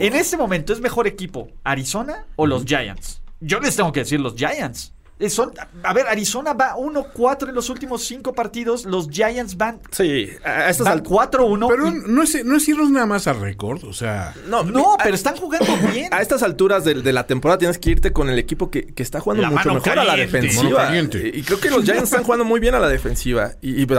en este momento es mejor equipo Arizona o los Giants. Yo les tengo que decir los Giants. Eh, Son, a ver, Arizona va 1-4 en los últimos cinco partidos. Los Giants van, Sí, a estas van alturas. 4-1. Pero y- no es, no es irnos nada más a récord, o sea... No, no, a- pero están jugando bien. A estas alturas de, de la temporada tienes que irte con el equipo que, que está jugando La mucho mejor a la defensiva. Y, y creo que los Giants están jugando muy bien a la defensiva. Y, y, pues,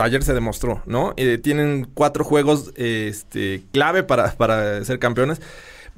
ayer se demostró, ¿no? Eh, tienen cuatro juegos este, clave para, para ser campeones.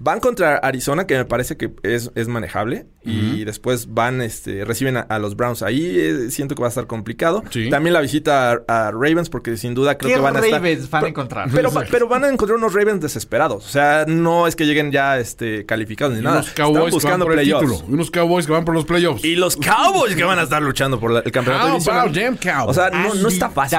Van contra Arizona, que me parece que es, es manejable. Y después van, este, reciben a, a los Browns. Ahí eh, siento que va a estar complicado. Sí. También la visita a, a Ravens, porque sin duda creo ¿Qué que van a estar. Ravens van a encontrar? Pero, pero van a encontrar unos Ravens desesperados. O sea, no es que lleguen ya este, calificados ni Y nada. unos Están Cowboys que van buscando por el playoffs. título. y Unos Cowboys que van por los playoffs. Y los Cowboys que van a estar luchando por la- el campeonato How divisional. about them Cowboys? O sea, no, no está fácil.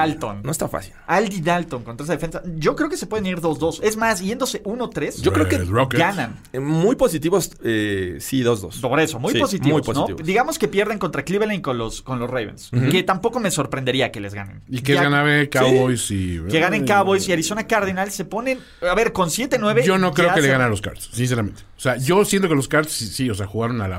Dalton. No está fácil. Aldi Dalton contra esa defensa. Yo creo que se pueden ir 2-2. Es más, yéndose 1-3. Yo creo que Red Rockets. ganan ganan. Eh, Muy positivos, eh, sí, 2-2. Por eso, muy Sí, positivos, muy ¿no? Digamos que pierden contra Cleveland con los, con los Ravens. Que tampoco me sorprendería que les ganen. Y que Ya- ganaba Cowboys y. Que ganen Cowboys y Arizona Cardinals se ponen, a ver, con 7-9. Yo no creo que le ganen a los Cards, sinceramente. O sea, yo siento que los Cards sí, sí, o sea, jugaron a la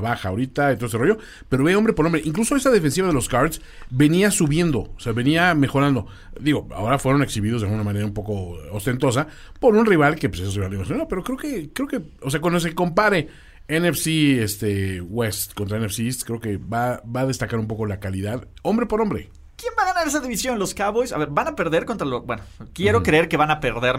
baja ahorita y todo ese rollo. Pero ve hombre por hombre. Incluso esa defensiva de los Cards venía subiendo, o sea, venía mejorando. Digo, ahora fueron exhibidos de una manera un poco ostentosa por un rival que, pues, es rival. Pero creo que, creo que, o sea, cuando se compare NFC este, West contra NFC East, creo que va, va a destacar un poco la calidad, hombre por hombre. ¿Quién va a ganar esa división? ¿Los Cowboys? A ver, van a perder contra los. Bueno, quiero creer que van a perder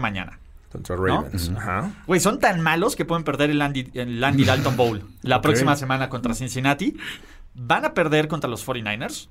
mañana. Contra Ravens. Ajá. Güey, son tan malos que pueden perder el Andy, el Andy Dalton Bowl la próxima semana contra Cincinnati. Van a perder contra los 49ers.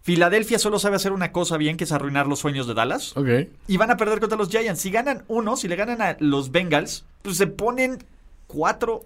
Filadelfia solo sabe hacer una cosa bien, que es arruinar los sueños de Dallas. Ok. Y van a perder contra los Giants. Si ganan uno, si le ganan a los Bengals, pues se ponen cuatro.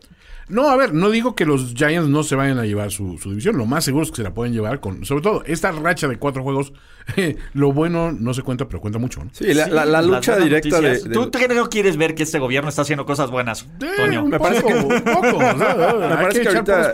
No, a ver, no digo que los Giants no se vayan a llevar su, su división. Lo más seguro es que se la pueden llevar con. Sobre todo, esta racha de cuatro juegos. lo bueno no se cuenta, pero cuenta mucho. ¿no? Sí, la, Sí, la- la las lucha directa de, de- ¿Tú, tú que no quieres ver que este gobierno está haciendo cosas buenas, Toño? me parece que- un poco. Me parece que ahorita-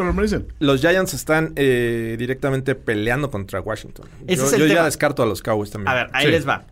los Giants están eh, directamente peleando contra Washington. Ese yo es el yo ya descarto a los Cowboys también. A ver, ahí Sí. les va.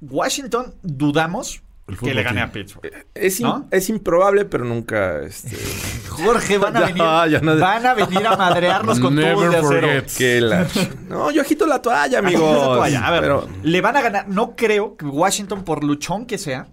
Washington, dudamos que le gane team. a Pittsburgh. es, in- ¿no? es improbable, pero nunca. Este, Jorge, van a venir, ya no- van a, venir a madrearnos con Never tubos de acero. que la- No, yo agito la toalla, Amigos. A ver, pero le van a ganar. No creo que Washington, por luchón que sea,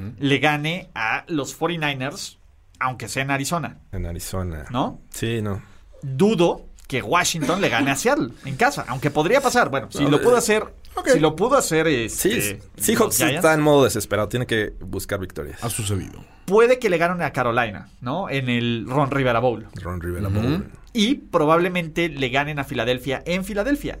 le gane a los 49ers, aunque sea en Arizona, en Arizona. ¿no? Sí, no. Dudo que Washington le gane a Seattle en casa, aunque podría pasar. Bueno, si No, lo pudo hacer, si lo pudo hacer, Sí, este, Seahawks los Giants, está en modo desesperado. Tiene que buscar victorias. Ha sucedido. puede que le ganen a Carolina, ¿no? En el Ron Rivera Bowl. Ron Rivera Bowl. Y probablemente le ganen a Filadelfia en Filadelfia.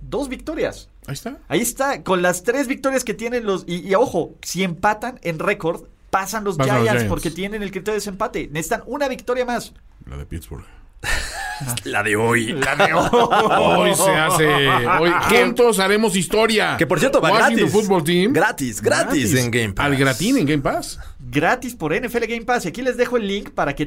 Dos victorias. Ahí está. Ahí está, con las tres victorias que tienen los. Y, y ojo, si empatan en récord, pasan los Pasan los Giants, Giants. porque tienen el criterio de desempate. Necesitan una victoria más. La de Pittsburgh. La de hoy. La de Hoy se hace. Hoy juntos haremos historia. Que por cierto, va Washington gratis. Football Team. Gratis, gratis, en Game Pass. Al gratín en Game Pass. gratis por NFL Game Pass. Y aquí les dejo el link para que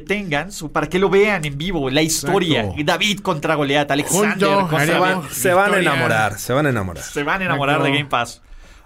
tengan, su, para que lo vean en vivo, la historia. Exacto. David contra Goliat, Alexander Junto haremos- David. Se van a enamorar, se van a enamorar. Se van a enamorar Exacto. de Game Pass.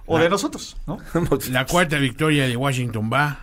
O de nosotros, ¿no? La cuarta victoria de Washington va.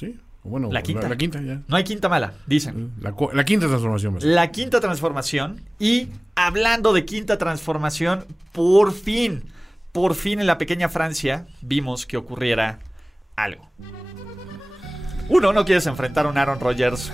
Sí. Bueno, La quinta. La, quinta, ya. No hay quinta mala, dicen. La, cu- la quinta transformación. La quinta transformación. Y hablando de quinta transformación, por fin, por fin en la pequeña Francia vimos que ocurriera algo. Uno, no quieres enfrentar a un Aaron Rodgers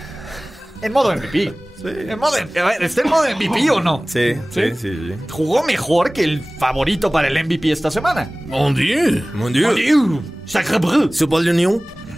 en modo MVP. En modo, a ver, ¿Está en modo MVP o no? Sí, sí, sí, sí. Jugó mejor que el favorito para el MVP esta semana. Mon Dieu. Mon Dieu. Mon Dieu, Sacre bleu.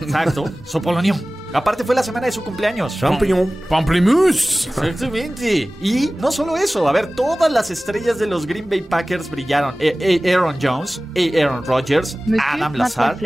Exacto, su polonium. Aparte fue la semana de su cumpleaños. Champignon. Pamplemousse. Exactamente. Y no solo eso, a ver, todas las estrellas de los Green Bay Packers brillaron. Eh, eh, Aaron Jones, eh, Aaron Rodgers, Monsieur Adam Lazar.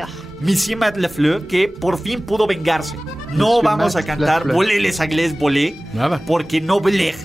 Monsieur Matt Lafleur, que por fin pudo vengarse. No Monsieur vamos Matt a cantar. Volé les Anglais Volé, Nada. porque no Blech,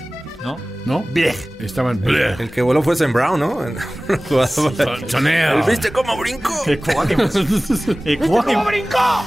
¿no? ¿No? Blech. Estaban. El que voló fue Sam Brown, ¿no? ¿Viste cómo brincó? Ecuánimos. Ecuánimos. brincó?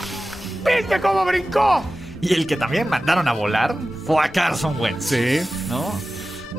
¿Viste cómo brincó? Y el que también mandaron a volar fue a Carson Wentz. Sí. ¿no?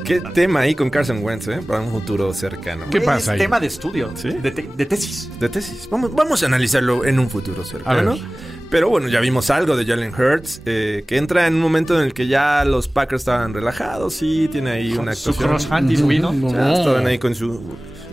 Qué tema ahí con Carson Wentz, ¿eh? Para un futuro cercano. ¿Qué pasa ahí? tema de estudio, ¿Sí? de, te- de tesis. De tesis. Vamos, vamos a analizarlo en un futuro cercano. A ver. Pero bueno, ya vimos algo de Jalen Hurts, eh, que entra en un momento en el que ya los Packers estaban relajados, sí, tiene ahí una Su actuación. cross hunt y su vino. No. Ya estaban ahí con su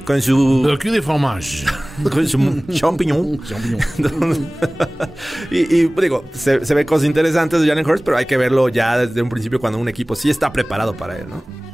con su Le cul de fromage. con su champignon. Champignon. y, y, digo, se, se ve cosas interesantes de Jalen Hurts, pero hay que verlo ya desde un principio cuando un equipo sí está preparado para él, ¿no?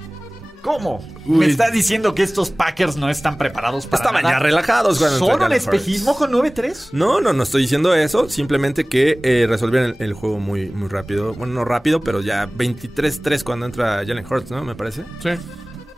¿Cómo? Uy. ¿Me estás diciendo que estos Packers no están preparados para Estaban nada? ya relajados cuando ¿Solo el espejismo con 9-3? No, no, no estoy diciendo eso. Simplemente que eh, resolvieron el, el juego muy, muy rápido. Bueno, no rápido, pero ya 23-3 cuando entra Jalen Hurts, ¿no? Me parece. Sí.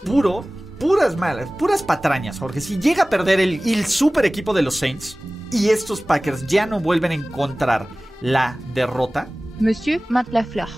Puro, puras malas, puras patrañas, Jorge. Si llega a perder el, el super equipo de los Saints y estos Packers ya no vuelven a encontrar la derrota, Monsieur Matt Lafleur.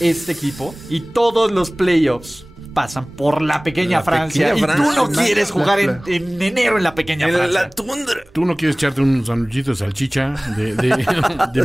este equipo y todos los playoffs pasan por la pequeña La Francia pequeña y tú no quieres jugar en, en enero en la pequeña En Francia. la tundra. Tú no quieres echarte un sanduichito de salchicha de, de,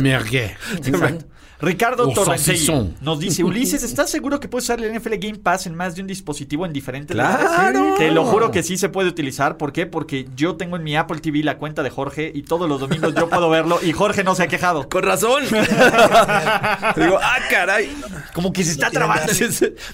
Torrentelli salsizón. nos dice, Ulises, ¿estás seguro que puedes usar el NFL Game Pass en más de un dispositivo en diferentes ¡Claro! lugares? Te lo juro que sí se puede utilizar. ¿Por qué? Porque yo tengo en mi Apple TV la cuenta de Jorge y todos los domingos yo puedo verlo y Jorge no se ha quejado. Con razón. Digo, ah, caray. Como que se está trabando.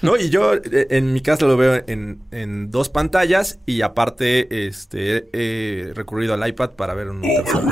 no, y yo eh, en mi casa lo veo en, en dos pantallas y aparte este he recurrido al iPad para ver un tercero.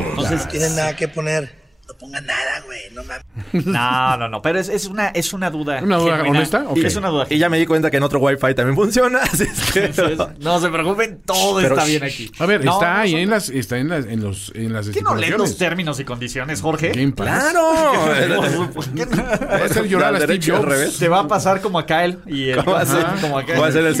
Entonces, tienen nada que poner. No pongan nada, güey. No mames. no, no, no, pero es, es una, es una duda. ¿Una duda genuina. honesta? Ok. Es una duda. Y ya me di cuenta que en otro Wi-Fi también funciona. Así es que- Entonces, no se preocupen, todo Pero- está bien aquí. A ver, No, está ahí en las, está en las, en los, en las ¿Qué no leen los términos y condiciones, Jorge? Game Pass. ¡Claro! Por supuesto. ¿Qué no? Va a hacer llorar a Al Steve Jobs. revés. Te va a pasar como a Kyle y el, ¿Cómo va a ser? Ajá, como a Kyle. Va a ser el,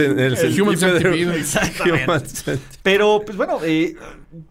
el, El Human Centipede. Exactamente. Human. Pero, pues bueno, eh,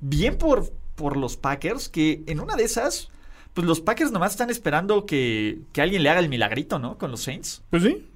bien por, por los Packers, que en una de esas, pues los Packers nomás están esperando que, que alguien le haga el milagrito, ¿no? Con los Saints. Pues sí.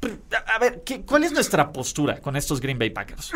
Pero, A, a ver, ¿qué- ¿cuál es nuestra postura con estos Green Bay Packers?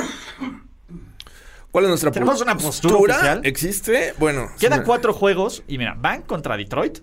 ¿Cuál es nuestra ¿Tenemos una postura oficial? ¿Existe? Bueno. Quedan sí, cuatro juegos y mira, van contra Detroit,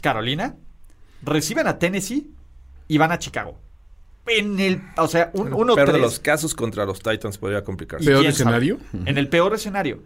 Carolina, reciben a Tennessee y van a Chicago. En el, o sea, un, uno Peor de los casos contra los Titans podría complicarse. Peor escenario. En el peor escenario.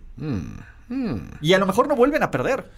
Y a lo mejor no vuelven a perder.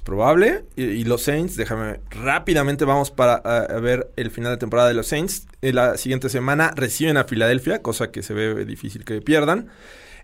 Es probable. Y, y los Saints, déjame rápidamente vamos para a, a ver el final de temporada de los Saints. Eh, la siguiente semana reciben a Filadelfia, cosa que se ve difícil que pierdan.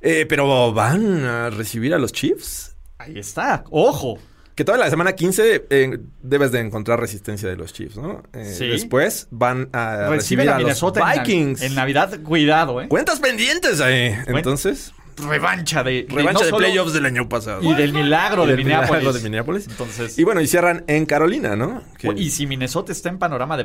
Eh, pero van a recibir a los Chiefs. Ahí está. Ojo. Que toda la semana 15 eh, debes de encontrar resistencia de los Chiefs, ¿no? Eh, Sí. Después van a Reciben recibir a a, los Vikings. En, Navidad. Cuidado, ¿eh? Cuentas pendientes ahí. Entonces, Revancha de, no de playoffs del año pasado. Y del milagro Y de del Minneapolis. milagro de Minneapolis. Entonces, Y bueno, y cierran en Carolina, ¿no? Que- y si Minnesota está en panorama de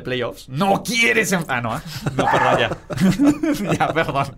playoffs, no quieres. en- Ah, no. ¿eh? No, perdón, ya. ya, perdón.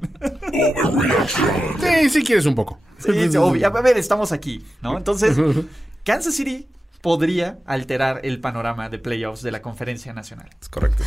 Sí, sí quieres un poco. Sí, sí, obvio. A ver, estamos aquí, ¿no? Entonces, Kansas City podría alterar el panorama de playoffs de la conferencia nacional. Es correcto.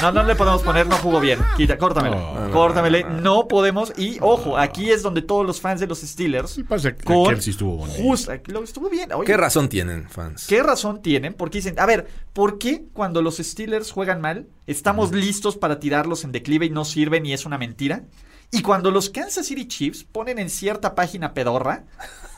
No, no le podemos poner, no jugó bien. Quita, córtamelo. No, no, córtamele. No podemos. Y ojo, aquí es donde todos los fans de los Steelers. pasa que con aquel sí estuvo bonito. Justo, lo estuvo bien. Oye, ¿Qué razón tienen, fans? ¿Qué razón tienen? Porque dicen, a ver, ¿por qué cuando los Steelers juegan mal estamos listos para tirarlos en declive y no sirven y es una mentira? Y cuando los Kansas City Chiefs ponen en cierta página pedorra,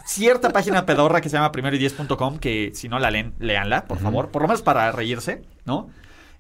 cierta página pedorra que se llama primero y 10.com, que si no la leen, léanla, por favor, por lo menos para reírse, ¿no?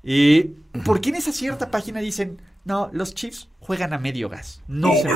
Y ¿por qué en esa cierta página dicen, no, los Chiefs juegan a medio gas? No se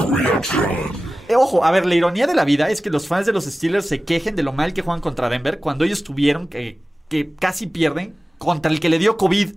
eh, ojo, a ver, la ironía de la vida es que los fans de los Steelers se quejen de lo mal que juegan contra Denver cuando ellos tuvieron que, que casi pierden contra el que le dio COVID.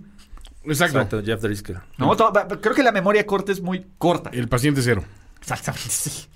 Exacto. Exacto, Jeff Driscoll. ¿no? Creo que la memoria corta es muy corta. El paciente cero. Exactamente, sí.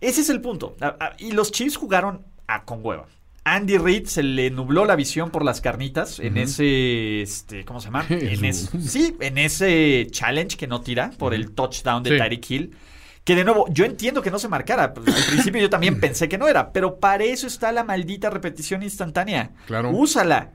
Ese es el punto. Y los Chiefs jugaron a con hueva. Andy Reid se le nubló la visión por las carnitas en ese, este, ¿cómo se llama? En es- sí, en ese challenge que no tira por el touchdown de Sí. Tyreek Hill. Que de nuevo, yo entiendo que no se marcara. Pues, Al principio yo también pensé que no era, pero para eso está la maldita repetición instantánea. Claro. Úsala.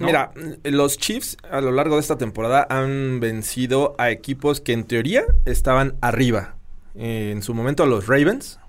Mira, los Chiefs a lo largo de esta temporada han vencido a equipos que en teoría estaban arriba. Eh, en su momento a los Ravens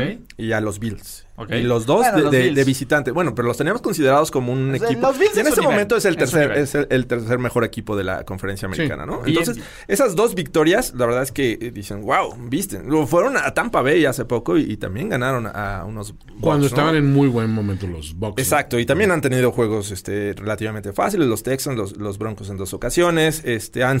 y a los Bills. Y los dos Bueno, de, los de- Bills. de visitante. Bueno, pero los teníamos considerados como un O sea, equipo. los Bills y en es este momento es el tercer, es el, el tercer mejor equipo de la conferencia americana, ¿no? Bien. Entonces, esas dos victorias, la verdad es que eh, dicen, wow, viste. Fueron a Tampa Bay hace poco y, y también ganaron a unos Bucks, Cuando ¿no? estaban en muy buen momento los Bucks. ¿no? Exacto, y también han tenido juegos este, relativamente fáciles, los Texans, los, los Broncos en dos ocasiones, este, han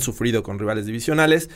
sufrido con rivales divisionales,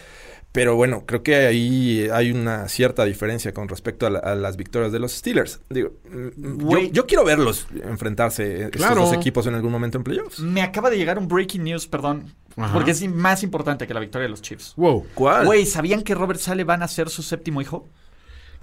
pero bueno, creo que ahí hay una cierta diferencia con respecto a, la- a las victorias de los Steelers. Digo, mm, yo, quiero verlos enfrentarse, estos Claro. dos equipos en algún momento en playoffs. Me acaba de llegar un breaking news, perdón. Ajá. Porque es más importante que la victoria de los Chiefs. Wow. ¿Cuál? Güey, ¿sabían que Robert Sale van a ser su séptimo hijo?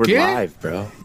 ¿Qué?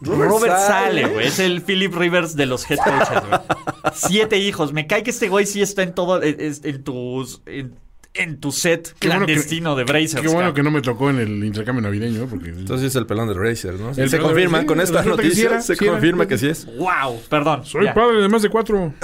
Robert, Sale. Sale, güey. Es el Philip Rivers de los head coaches, güey. Siete hijos. Me cae que este güey sí está en todo. En, en- en tus. En, en tu set Qué bueno que- clandestino de Brazers. Qué bueno que no me tocó en el intercambio navideño, porque... Entonces es el pelón de Racers, ¿no? El se confirma, con esta que noticia era, se era. confirma que sí es. Wow, perdón. Soy Ya. padre de más de cuatro.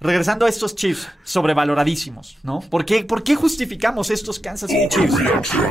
Regresando a estos Chiefs, sobrevaloradísimos, ¿no? ¿Por qué, ¿Por qué justificamos estos Kansas City Chiefs?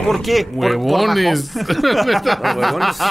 ¿Por qué? Por- por Huevones. Huevones.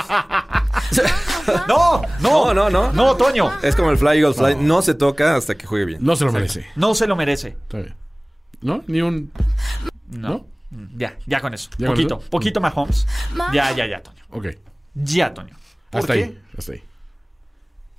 No, No, no, no. No, Toño. Es como el Fly Eagles Fly. No se toca hasta que juegue bien. No se lo merece. No se lo merece. Está bien. ¿No? Ni un. No. Ya, ya con eso. ¿Ya con poquito, eso? poquito más Holmes. Ya, ya, ya, Toño. Ok. Ya, Toño. ¿Por Hasta qué? ahí. Hasta ahí.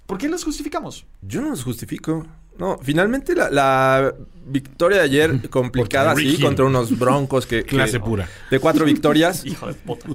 ¿Por qué los justificamos? Yo no los justifico. No, finalmente la, la victoria de ayer complicada, sí, contra unos broncos que... que- Clase pura. De cuatro victorias. Hijo de puta.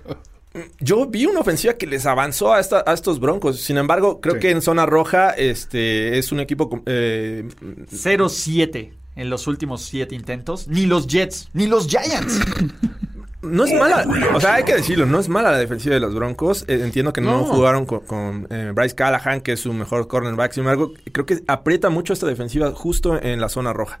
Yo vi una ofensiva que les avanzó a, esta- a estos broncos. Sin embargo, creo Sí. que en zona roja este es un equipo... eh, 0-7 en los últimos 7 intentos. Ni los Jets, ni los Giants. no es mala, o sea, hay que decirlo, no es mala la defensiva de los Broncos. Eh, entiendo que no, No. jugaron con, con, eh, Bryce Callahan, que es su mejor cornerback. Sin embargo, creo que aprieta mucho esta defensiva justo en la zona roja.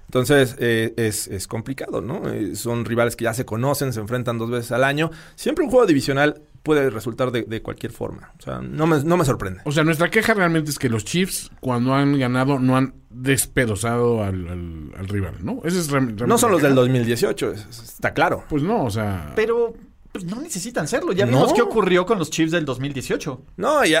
Entonces, eh, es, es complicado, ¿no? Son rivales que ya se conocen, se enfrentan dos veces al año. Siempre un juego divisional puede resultar de, de cualquier forma. O sea, no me, no me sorprende. O sea, nuestra queja realmente es que los Chiefs, cuando han ganado, no han despedozado al, al- al rival, ¿no? Ese es No son los del queja. 2018, es- está claro. Pues no, o sea. Pero pues, no necesitan serlo. Ya vimos No. qué ocurrió con los Chiefs del 2018. No, y a-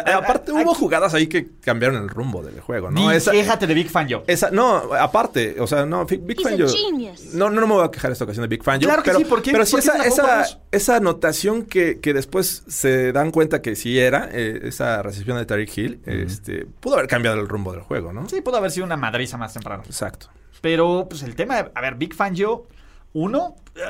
aparte hubo aquí- jugadas ahí que cambiaron el rumbo del juego, ¿no? Ni Esa- quéjate de Big Fan yo. Esa, no, aparte, o sea, no, Big He's Fangio. genius. No, no, no me voy a quejar esta ocasión de Big Fan. Claro que pero, sí, ¿por qué? Pero sí ¿Por qué esa, esa anotación que, que después se dan cuenta que sí era, eh, esa recepción de Tariq Hill, este, pudo haber cambiado el rumbo del juego, ¿no? Sí, pudo haber sido una madriza más temprano. Exacto. Pero, pues el tema, a ver, Big Fan yo, uno, eh,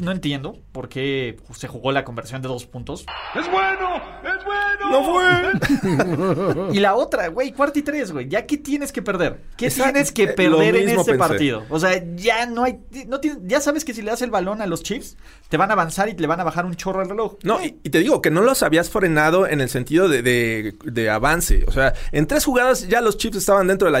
no entiendo por qué se jugó la conversión de dos puntos. ¡Es bueno! ¡Es bueno! No fue. Y la otra, güey, cuarta y tres, güey. ¿Ya qué tienes que perder? ¿Qué Exacto. tienes que Eh, perder lo en pensé. partido? O sea, ya no hay. No tienes- ya sabes que si le das el balón a los Chiefs, te van a avanzar y le van a bajar un chorro al reloj. No, y, y te digo que no los habías frenado en el sentido de, de- de avance. O sea, en tres jugadas ya los Chiefs estaban dentro de la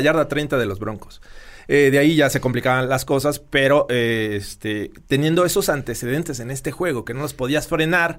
yarda 30 de los Broncos. Eh, de ahí ya se complicaban las cosas, pero eh, este, teniendo esos antecedentes en este juego que no los podías frenar,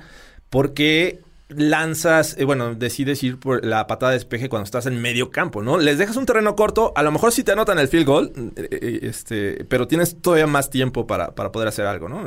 porque lanzas, eh, bueno, decides ir por la patada de despeje cuando estás en medio campo, ¿no? Les dejas un terreno corto, a lo mejor sí te anotan el field goal, eh, eh, este, pero tienes todavía más tiempo para, para poder hacer algo, ¿no?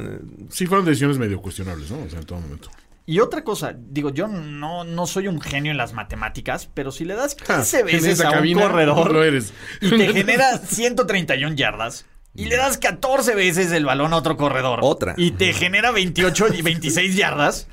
Sí, fueron decisiones medio cuestionables, ¿no? O sea, en todo momento. Y otra cosa, digo, yo no, no soy un genio en las matemáticas, pero si le das 15 Ja, en veces a un corredor lo eres. y te genera 131 yardas y le das 14 veces el balón a otro corredor Otra. y te genera 28 y 26 yardas,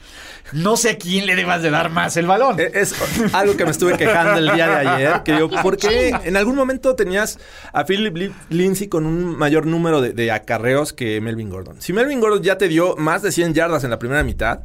no sé a quién le debas de dar más el balón. Eh, Es algo que me estuve quejando el día de ayer. Que yo, ¿por qué en algún momento tenías a Philip Li- Lindsay con un mayor número de, de acarreos que Melvin Gordon? Si Melvin Gordon ya te dio más de 100 yardas en la primera mitad.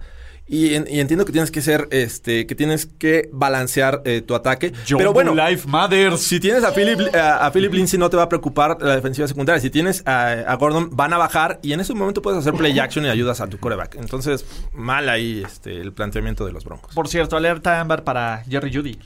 Y, en- y entiendo que tienes que ser, este, que tienes que balancear eh, tu ataque. pero bueno, Life Matters. si tienes a Philip, a, a Philip Lindsay no te va a preocupar la defensiva secundaria. Si tienes a, a Gordon, van a bajar y en ese momento puedes hacer play action y ayudas a tu coreback. Entonces, mal ahí este, el planteamiento de los Broncos. Por cierto, alerta ámbar para Jerry Judy.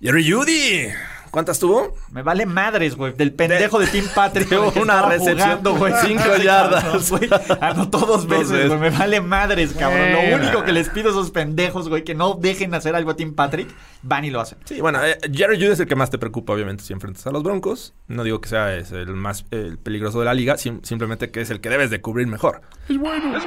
Jerry Judy. ¿Cuántas tuvo? Me vale madres, güey. Del pendejo de, Tim Patrick. Tuvo una recepción, jugando, güey. cinco yardas. güey. Anotó dos veces, güey. Me vale madres, cabrón. Lo único que les pido a esos pendejos, güey, que no dejen hacer algo a Tim Patrick, van y lo hacen. Sí, bueno, eh, Jerry Judy es el que más te preocupa, obviamente, si enfrentas a los Broncos. No digo que sea es el más eh, el peligroso de la liga, sim- simplemente que es el que debes de cubrir mejor. Es bueno. ¡Es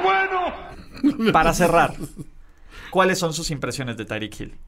bueno! Para cerrar, ¿cuáles son sus impresiones de Tyreek Hill?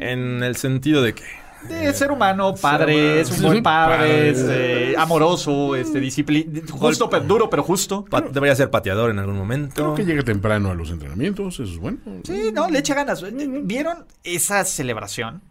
En el sentido de que... De ser humano, padre, es un buen padre, es, eh, amoroso, este, disciplin... Justo, pero, duro, pero justo. pa- debería ser pateador en algún momento. Creo que llega temprano a los entrenamientos, eso es bueno. Sí, no, le echa ganas. ¿Vieron esa celebración?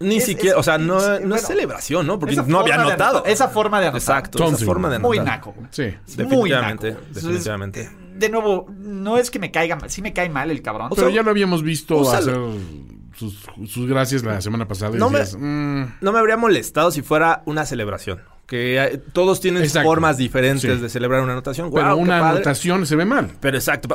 Ni Es- siquiera, es- o sea, no, es- no es celebración, ¿no? Porque Esa no había forma de anotado. anotar- esa forma de anotar. Exacto, Tonto. esa forma de anotar. Muy naco. Sí. Muy Definitivamente, naco. Entonces, definitivamente. de nuevo, no es que me caiga mal. Sí me cae mal el cabrón. Pero ya lo habíamos visto úsalo. hacer sus, sus gracias la semana pasada. y No me- decías, "Mm, No me habría molestado si fuera una celebración. Que eh, todos tienen Exacto. formas diferentes Sí. de celebrar una anotación. pero una anotación se ve mal. Pero exacto,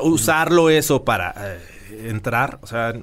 usarlo eso para eh, entrar. O sea,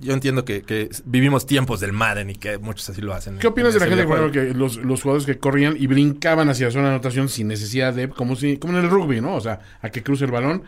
yo entiendo que, que vivimos tiempos del Madden y que muchos así lo hacen. ¿Qué opinas de la gente, que los, los jugadores que corrían y brincaban hacia la zona de anotación sin necesidad de, como si, como en el rugby, ¿no? O sea, a que cruce el balón.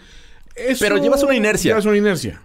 Eso- Pero llevas una inercia. Llevas una inercia.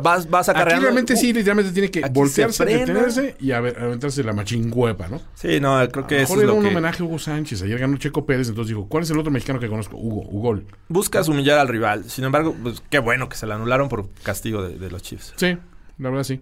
Vas, vas Aquí acarreando- realmente sí, literalmente tiene que voltearse, detenerse y a ver, aventarse la machingüepa, ¿no? Sí, no, creo que A eso mejor es era lo un que... homenaje a Hugo Sánchez. Ayer ganó Checo Pérez, entonces dijo, ¿cuál es el otro mexicano que conozco? Hugo, Hugo. Buscas humillar al rival. Sin embargo, pues qué bueno que se le anularon por castigo de, de los Chiefs. Sí, la verdad sí.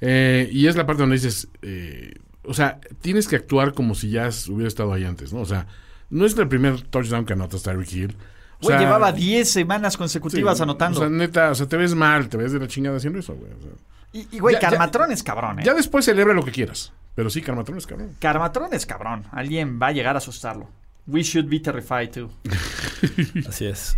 Eh, y es la parte donde dices, eh, o sea, tienes que actuar como si ya hubiera estado ahí antes, ¿no? O sea, no es el primer touchdown que anotas Tyreek Hill. O Güey, sea, llevaba 10 semanas consecutivas sí, anotando. O sea, neta, o sea, te ves mal, te ves de la chingada haciendo eso, güey. o sea. y, y, güey, ya- ya- Carmatrón es cabrón, ¿eh? Ya después celebra lo que quieras. Pero sí, Carmatrón es cabrón. Carmatrón es cabrón. Alguien va a llegar a asustarlo. We should be terrified too. Así es.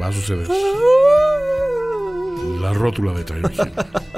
Va a suceder. La rótula de Tyreek.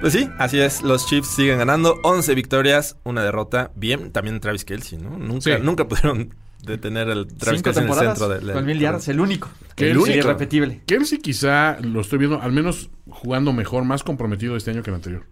Pues sí, así es. Los Chiefs siguen ganando. 11 victorias, una derrota. Bien, también Travis Kelsey, ¿no? Nunca, Sí. nunca pudieron detener el Travis Cinco en el temporadas centro del. con mil yardas, el único. Que el único. irrepetible. Kelsey quizá lo estoy viendo, al menos jugando mejor, más comprometido este año que el anterior.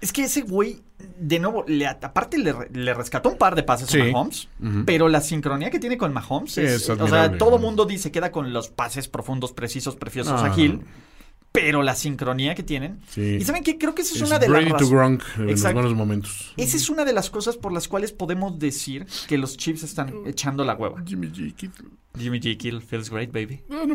Es que ese güey, de nuevo, le, aparte le, re- le rescató un par de pases Sí. a Mahomes, pero la sincronía que tiene con Mahomes Sí, es, es o sea, todo mundo dice queda con los pases profundos, precisos, preciosos No, a Hill, no. Pero la sincronía que tienen. Sí. Y saben qué, creo que esa es, Es una de las to Gronk en los Exacto. buenos momentos. Esa es una de las cosas por las cuales podemos decir que los Chiefs están echando la hueva. Jimmy G. Kittle. Jimmy G. Kill feels great, baby. No, no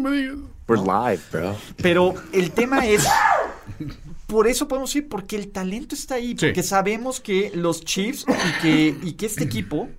me digas. We're live, bro. Pero el tema es. Por eso podemos decir, porque el talento está ahí, Sí. porque sabemos que los Chiefs y que, y que este equipo.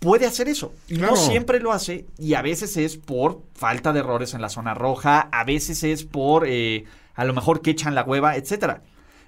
Puede hacer eso. Claro. no siempre lo hace, y a veces es por falta de errores en la zona roja, a veces es por eh, a lo mejor que echan la hueva, etcétera.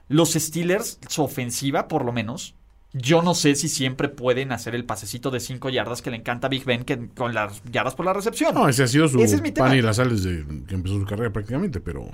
Los Steelers, su ofensiva, por lo menos, yo no sé si siempre pueden hacer el pasecito de 5 yardas que le encanta a Big Ben que, con las yardas por la recepción. No, ese ha sido su Ese es mi tema. pan y las sales de que empezó su carrera prácticamente, pero...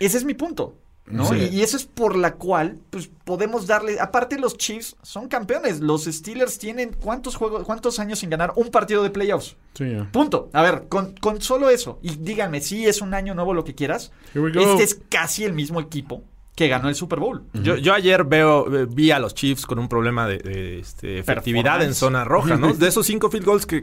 Ese es mi punto. ¿No? Sí. Y, y eso es por la cual, pues, podemos darle. Aparte, los Chiefs son campeones. Los Steelers tienen cuántos juegos, cuántos años sin ganar un partido de playoffs. Sí. Punto. A ver, con, con solo eso. Y díganme, si es un año nuevo lo que quieras. Este es casi el mismo equipo que ganó el Super Bowl. Yo, yo ayer veo, eh, vi a los Chiefs con un problema de, de, este, efectividad en zona roja, ¿no? De esos cinco field goals que,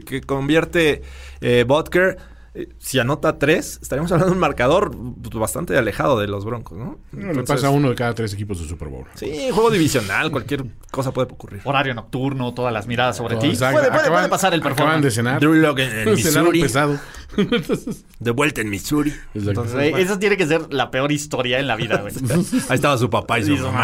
que convierte eh, Butker, eh, si anota tres, estaríamos hablando de un marcador pues, bastante alejado de los Broncos, ¿no? No, le pasa a uno de cada tres equipos de Super Bowl. Sí, juego divisional, cualquier cosa puede ocurrir. Horario nocturno, todas las miradas sobre ti. Puede, puede- Acaban- puede pasar el Acaban performance. de cenar. Drew Lock en, Missouri, pesado. de vuelta en Missouri. Entonces, bueno, Eso tiene que ser la peor historia en la vida, güey. ahí estaba su papá y su Y su mamá.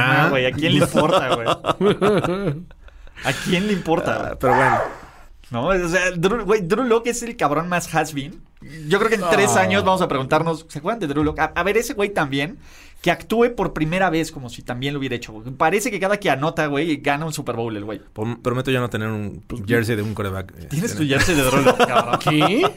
mamá, güey. ¿A quién le importa, güey? ¿A quién le importa? Ah, Pero bueno, ¿No? O sea, Drew, güey, Drew Locke es el cabrón más has-been. Yo creo que en tres años vamos a preguntarnos, ¿se acuerdan de Drew Locke? A, a ver, ese güey también, que actúe por primera vez como si también lo hubiera hecho. Parece que cada que anota, güey, gana un Super Bowl el güey. prom- prometo ya no tener un jersey de un coreback. eh, Tienes tu en- jersey de Drew Locke, cabrón. ¿Qué?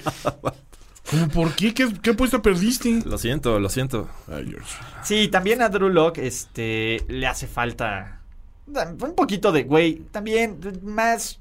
¿Cómo por qué? ¿Qué, qué apuesta perdiste? Lo siento, lo siento. Ay. Sí, también a Drew Locke este, le hace falta un poquito de, güey, también más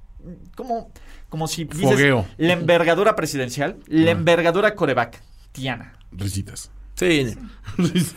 como, como si dices Fogueo. la envergadura presidencial, la envergadura coreback, Tiana. Risitas. Sí,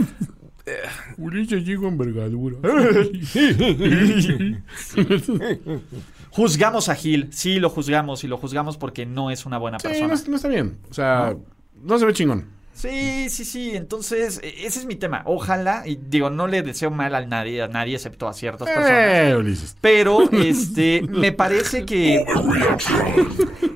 Ulises llegó envergadura. Juzgamos a Gil, sí lo juzgamos y lo juzgamos porque no es una buena Sí, persona. no, no está bien. O sea, no se ve chingón. Sí, sí, sí. Entonces, e- ese es mi tema. Ojalá, y digo, no le deseo mal a nadie, a nadie excepto a ciertas personas. Eh, Ulises. Pero, este, me parece que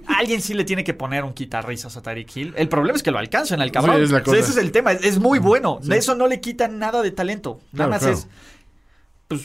alguien sí le tiene que poner un quitarrisas a Tyreek Hill. El problema es que lo alcanzan al cabrón. Sí, es la O sea, cosa. ese es el tema. Es, es muy bueno. De eso no le quita nada de talento. Nada Claro, más claro. es, pues,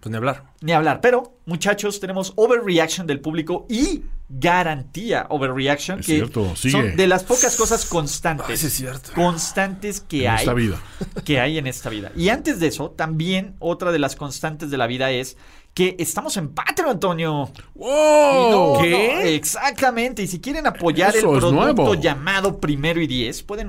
pues ni hablar. ni hablar. Pero, muchachos, tenemos overreaction del público y garantía overreaction Es que cierto, sigue. son de las pocas cosas constantes. Ay, es cierto. Constantes que En hay esta vida. que hay en esta vida. Y antes de eso, también otra de las constantes de la vida es que estamos en Patreon, Antonio. No, ¡Wow! no, exactamente. Y si quieren apoyar Eso el es producto nuevo. llamado Primero y Diez, pueden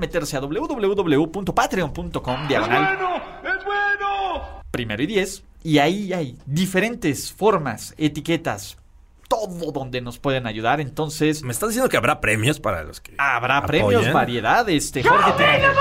meterse a www.patreon.com ¡Es diagonal bueno! ¡Es bueno! Primero y Diez. Y ahí hay diferentes formas, etiquetas, todo donde nos pueden ayudar. Entonces, ¿Me estás diciendo que habrá premios para los que Habrá apoyen? premios, variedad. Este, Jorge Tinajero.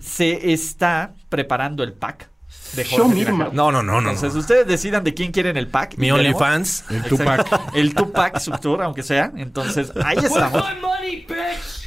Se está preparando el pack de Jorge. No, no, no, no. Entonces, no. ustedes decidan de quién quieren el pack. Mi. OnlyFans. El. Tupac. El Tupac Subtour, aunque sea. Entonces, ahí estamos.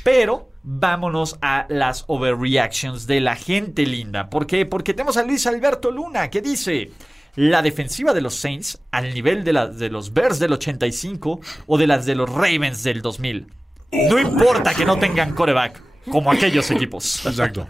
Pero vámonos a las overreactions de la gente linda. ¿Por qué? Porque tenemos a Luis Alberto Luna que dice... La defensiva de los Saints al nivel de, la- de los Bears del 85 o de las de los Ravens del 2000. No importa que no tengan coreback, como aquellos equipos. Exacto.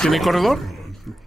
¿Tiene corredor?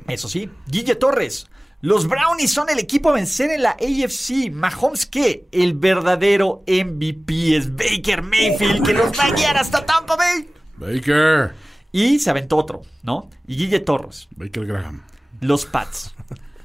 Eso sí, Guille Torres. Los Brownies son el equipo a vencer en la AFC. Mahomes, ¿qué? El verdadero MVP es Baker Mayfield, que los va a guiar hasta Tampa Bay. Baker. Y se aventó otro, ¿no? Y Guille Torres. Baker Graham. Los Pats,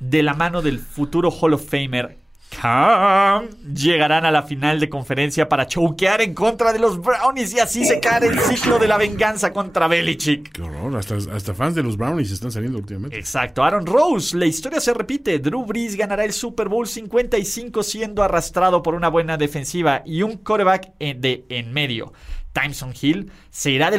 de la mano del futuro Hall of Famer Cam, llegarán a la final de conferencia para choquear en contra de los Brownies y así se cae el ciclo de la venganza contra Belichick. Qué horror. Hasta, hasta fans de los Brownies están saliendo últimamente. Exacto, Aaron Rose, la historia se repite. Drew Brees ganará el Super Bowl 55 siendo arrastrado por una buena defensiva y un quarterback en- de en medio. Tyson Hill se irá de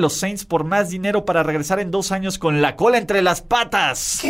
los Saints por más dinero para regresar en dos años con la cola entre las patas.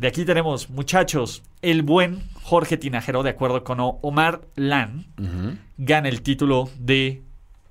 De aquí tenemos, muchachos, el buen Jorge Tinajero, de acuerdo con Omar Lan, gana el título de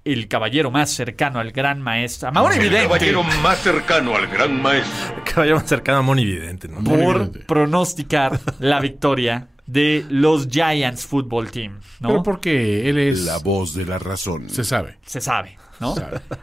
el caballero más cercano al gran maestro. Amor evidente. caballero más cercano al gran maestro. Caballero más cercano a Moni Vidente, ¿no? por pronosticar la victoria de los Giants Football Team, ¿no? Pero porque él es. La voz de la razón. Se sabe. Se sabe, ¿no?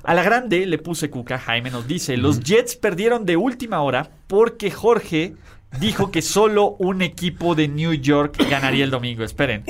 A la grande le puse cuca, Jaime nos dice, los Jets perdieron de última hora porque Jorge dijo que solo un equipo de New York ganaría el domingo. Esperen.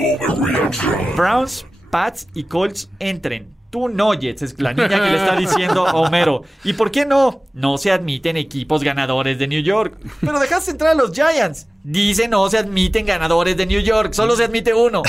Browns, Pats y Colts entren. Tú no, Jets, es la niña que le está diciendo a Homero. ¿Y por qué no? No se admiten equipos ganadores de New York. Pero dejaste entrar a los Giants. Dice no se admiten ganadores de New York, solo se admite uno.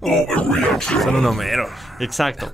Son un Homero. Exacto.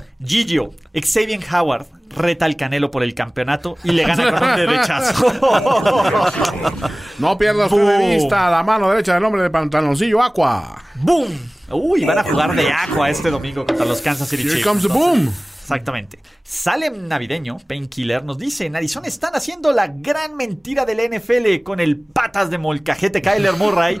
Gigio, Xavier Howard reta al Canelo por el campeonato y le gana con un derechazo. No pierdas de vista la mano derecha del hombre de pantaloncillo Aqua. ¡Boom! Uy, van a jugar de aqua este domingo contra los Kansas City Here Chiefs. comes the boom. Exactamente. Salem Navideño, Painkiller, nos dice: En Arizona están haciendo la gran mentira del NFL con el patas de molcajete Kyler Murray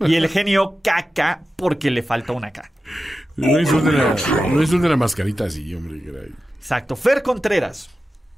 y el genio Kaka porque le falta una K. No insulten la, no insulten la mascarita así, hombre. caray. Exacto. Fer Contreras,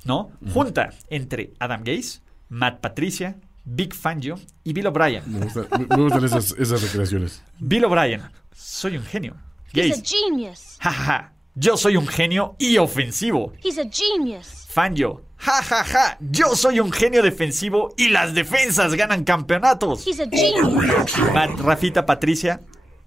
¿no? Junta entre Adam Gaze, Matt Patricia, Big Fangio y Bill O'Brien. Me, gusta- me- me gustan esas, esas recreaciones. Bill O'Brien, soy un genio. He's a Gaze, genius. jajaja, yo soy un genio y ofensivo. He's a genius. Fangio, jajaja, yo soy un genio defensivo y las defensas ganan campeonatos. He's a genius. Matt, Rafita, Patricia,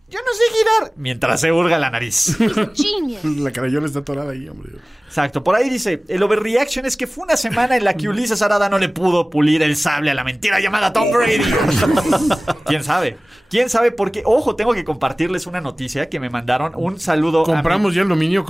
yo no sé girar mientras se hurga la nariz. He's a genius. La carayola está atorada ahí, hombre. Exacto, por ahí dice, el overreaction es que fue una semana en la que Ulises Arada no le pudo pulir el sable a la mentira llamada Tom Brady. ¿Quién sabe? ¿Quién sabe por qué? Ojo, tengo que compartirles una noticia que me mandaron. Un saludo a ¿Compramos ya el dominio.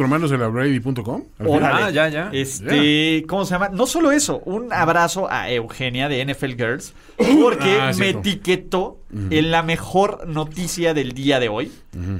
Órale. Ah, ya, ya. Este, ¿cómo se llama? No solo eso, un abrazo a Eugenia de NFL Girls, porque Ah, me cierto. etiquetó en la mejor noticia del día de hoy.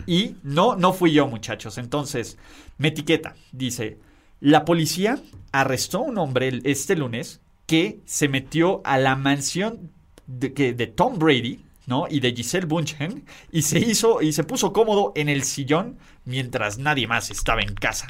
Y no, no fui yo, muchachos. Entonces, me etiqueta. Dice: La policía arrestó a un hombre el- este lunes que se metió a la mansión de, que, de Tom Brady. ¿no? Y de Giselle Bunchen y se hizo y se puso cómodo en el sillón mientras nadie más estaba en casa.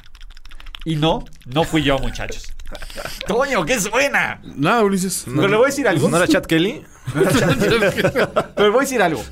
Y no, no fui yo, muchachos. Coño, qué suena. Nada, Ulises. Pero le voy a decir algo. ¿No era Chad Kelly? Pero le voy a decir algo.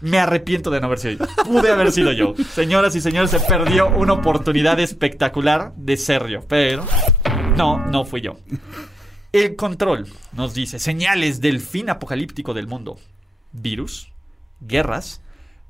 Me arrepiento de no haber sido yo. Pude haber sido yo. Señoras y señores, se perdió una oportunidad espectacular de ser yo. Pero no, no fui yo. El control nos dice señales del fin apocalíptico del mundo. Virus, guerras,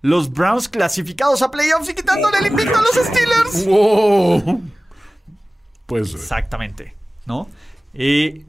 los Browns clasificados a playoffs y quitándole el invicto a los Steelers. ¡Wow! Pues Exactamente, ¿no? Eh,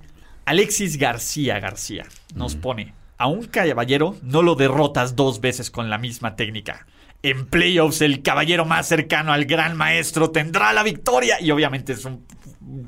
Alexis García García nos pone, a un caballero no lo derrotas dos veces con la misma técnica. En playoffs el caballero más cercano al gran maestro tendrá la victoria. Y obviamente es un...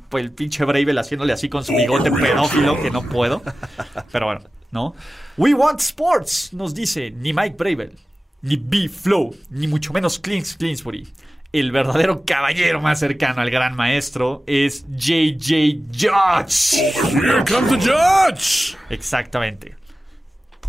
pues, el pinche Bravel haciéndole así con su bigote pedófilo que no puedo. Pero bueno, ¿no? We want sports, nos dice ni Mike Bravel, ni B Flow, ni mucho menos Clint Clinsbury. El verdadero caballero más cercano al gran maestro es JJ Judge. Here comes the judge. Exactamente.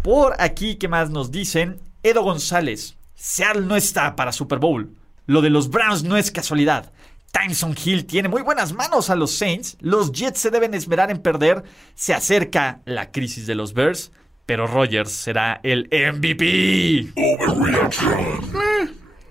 Por aquí, ¿qué más nos dicen? Edo González. Seattle no está para Super Bowl. Lo de los Browns no es casualidad. Tyson Hill tiene muy buenas manos a los Saints. Los Jets se deben esmerar en perder. Se acerca la crisis de los Bears. Pero Rogers será el MVP.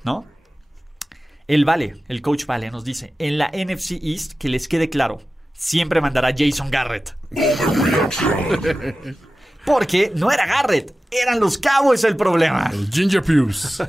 ¿No? El Vale, el coach Vale, nos dice, en la NFC East, que les quede claro, siempre mandará Jason Garrett. Porque no era Garrett, eran los Cowboys el problema. El Ginger Pews.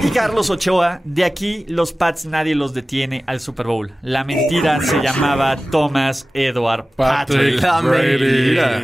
Y Carlos Ochoa, de aquí los Pats nadie los detiene al Super Bowl. La mentira se llamaba Thomas Edward Patrick. Patrick La Brady. mentira.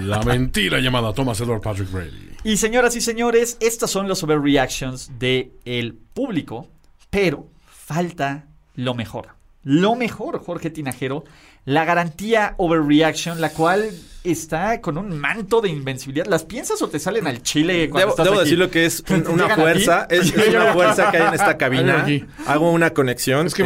La mentira llamada Thomas Edward Patrick Brady. Y señoras y señores, estas son los overreactions del el público, pero falta lo mejor. Lo mejor, Jorge Tinajero, la garantía overreaction, la cual está con un manto de invencibilidad. ¿Las piensas o te salen al chile cuando Debo, estás debo aquí? decirlo que es un- una ¿Llegan a fuerza, es, es una fuerza que hay en esta cabina. Hago una conexión. Es que Eh,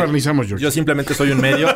barnizamos, George. Yo simplemente soy un medio.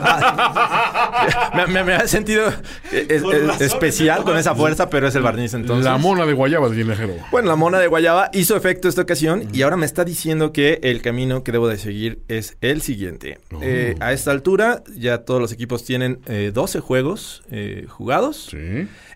me, me, me ha sentido eh, es- es- especial con esa fuerza, pero es el barniz entonces. La mona de guayaba del tinajero. Bueno, la mona de Guayaba hizo efecto esta ocasión y ahora me está diciendo que el camino que debo de seguir es el siguiente. Eh, a esta altura ya todos los equipos tienen eh, 12 juegos eh, jugados. Sí.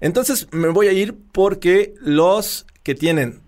Entonces me voy a ir porque los que tienen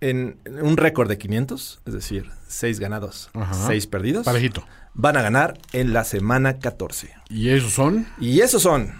en un récord de 500, es decir, 6 ganados, Ajá. 6 perdidos, Parejito. van a ganar en la semana 14. ¿Y esos son? Y esos son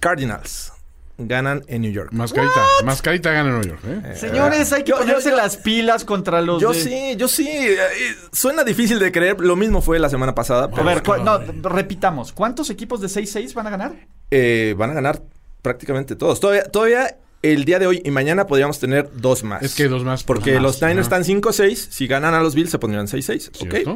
Cardinals. Ganan en New York. Mascarita. Mascarita gana en Nueva York, ¿eh? Señores, hay que Yo- ponerse yo- las pilas contra los Yo de- sí, yo sí. eh, eh, Suena difícil de creer. Lo mismo fue la semana pasada. A Pero ver, no, repitamos. ¿Cuántos equipos de 6-6 van a ganar? Eh, van a ganar prácticamente todos. Todavía, todavía el día de hoy y mañana podríamos tener dos más. Es que dos más. Porque dos más, los Niners están 5-6. Si ganan a los Bills se pondrían 6-6. ¿Cierto? Ok.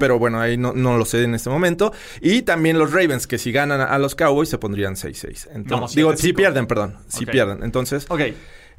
Pero bueno, ahí no, no lo sé en este momento. Y también los Ravens, que si ganan a los Cowboys se pondrían 6-6. Entonces, No, digo, si 7-5. pierden, perdón. Si pierden. Entonces, Ok.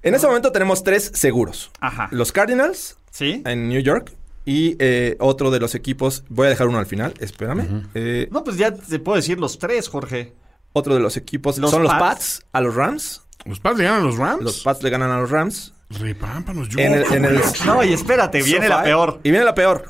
en este momento tenemos tres seguros. Ajá. Los Cardinals ¿Sí? en New York. Y eh, otro de los equipos, voy a dejar uno al final, espérame. Eh, No, pues ya te puedo decir los tres, Jorge. Otro de los equipos Los son los Pats. Pats a los Rams. ¿Los Pats le ganan a los Rams? Los Pats le ganan a los Rams. Repámpanos, yo. En el, en el No, y espérate, viene la peor. Y viene la peor.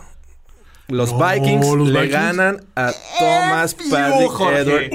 Los No, Vikings los le Vikings. ganan a Thomas Fiu, Patrick Jorge. Edward.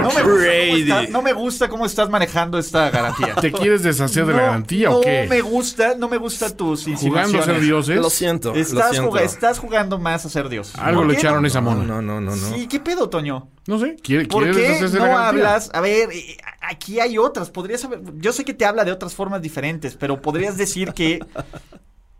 No me, gusta cómo Brady. está- no me gusta cómo estás manejando esta garantía. ¿Te quieres deshacer de la No, garantía no o qué? me gusta, no me gusta tus ¿Jugando a ser dioses? Lo siento, lo Estás, siento. juga- estás jugando más a ser Dios. Algo ¿Por le echaron no? esa No, mona. no, no, no, no. Sí, ¿qué pedo, Toño? No sé. ¿Quiere, ¿Por qué deshacerse de no la hablas? A ver, eh, aquí hay otras. Podrías saber. Yo sé que te habla de otras formas diferentes, pero podrías decir que.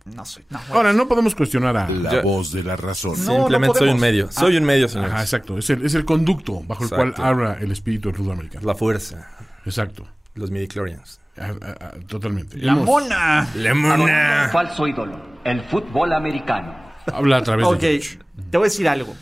No bueno. Ahora, no podemos cuestionar a... La Yo- voz de la razón. No, Simplemente no soy un medio. Soy un medio, señor. Ajá, exacto. Es el, es el conducto bajo el cual habla el espíritu del fútbol americano. La fuerza. Exacto. Los midichlorians. Ah, ah, totalmente. la Hemos- mona. ¡Lemona! Falso ídolo. El fútbol americano. Habla a través Ok, de George. te voy a decir algo.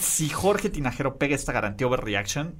Si Jorge Tinajero pega esta garantía overreaction,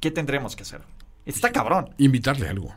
¿qué tendremos que hacer? Está cabrón. Invitarle algo.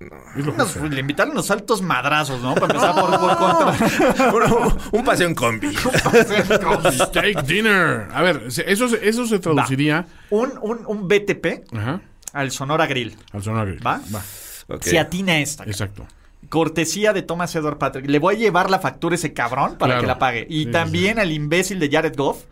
Nos- justo. le invitarle unos altos madrazos, ¿no? Para empezar por, por contra. un, un paseo en combi. Steak dinner. A ver, se- eso, se- eso se traduciría... un, un, un BTP Ajá. al Sonora Grill. Al sonar grill. ¿Va? Va. Ok. Si atina esta. Exacto. Cortesía de Thomas Edward Patrick. Le voy a llevar la factura a ese cabrón para Claro. que la pague. Y Sí, también al imbécil de Jared Goff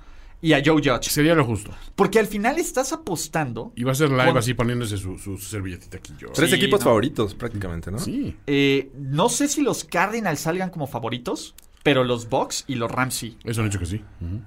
y a Joe Judge. Sería lo justo. Porque al final estás apostando. Y va a ser live Con- así poniéndose su, su servilletita aquí. Yo. Tres Sí, equipos no. favoritos, prácticamente, ¿no? Sí. eh, no sé si los Cardinals salgan como favoritos, pero los Bucks y los Rams sí. Eso han hecho que sí.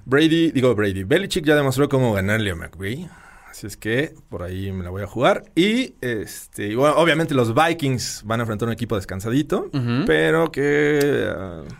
Brady, digo Brady, Belichick ya demostró cómo ganarle a McVay. Así es que por ahí me la voy a jugar. Y este, y bueno, obviamente los Vikings van a enfrentar un equipo descansadito, pero que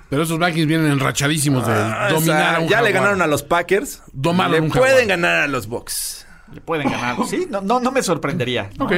Pero esos Vikings vienen enrachadísimos de ah, dominar o sea, a un ya le ganaron a los Packers, Domaron le un pueden jaguar. ganar a los Bucks. Le pueden ganar. Sí, no, no, no me sorprendería. ¿no? Ok.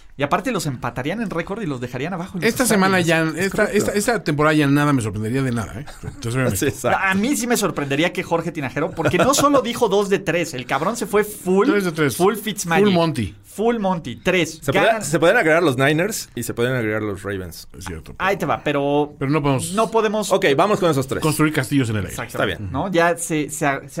Y aparte los empatarían en récord y los dejarían abajo. Esta semana ya, esta, esta, esta temporada ya nada me sorprendería de nada, ¿eh? Entonces. A mí sí me sorprendería que Jorge Tinajero, porque no solo dijo 2 de 3, el cabrón se fue full. Tres de tres. Full Fitzmagic. Full Monty. Full Monty. 3. Se, podrían- se pueden agregar los Niners y se pueden agregar los Ravens. Es cierto. Ahí te va, pero. Pero no podemos No podemos. Ok, vamos con esos tres. construir castillos en el aire. Exactamente, Está bien. ¿no? Ya se, se- se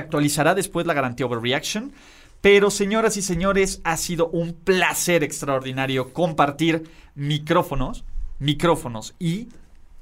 actualizará después la garantía Overreaction. Pero, señoras y señores, ha sido un placer extraordinario compartir micrófonos, micrófonos y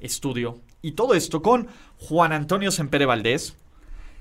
estudio. Y todo esto con Juan Antonio Sempere Valdés,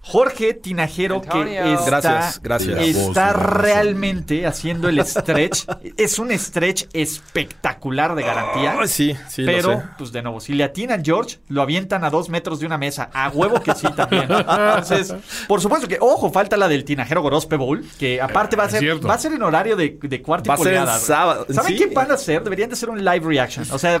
Jorge Tinajero que está, Gracias, gracias. está realmente haciendo el stretch. es un stretch espectacular de garantía. Ay, sí, sí, lo Pero, sé. pues de nuevo, si le atinan George, lo avientan a dos metros de una mesa. A huevo que sí también. Entonces, por supuesto que, ojo, falta la del Tinajero Gorospe Bowl, que aparte va a ser, cierto. va a ser en horario de, de cuarto y Va a ser el pulgadas. sábado, ¿Saben sí. qué van a hacer? Deberían de hacer un live reaction. O sea,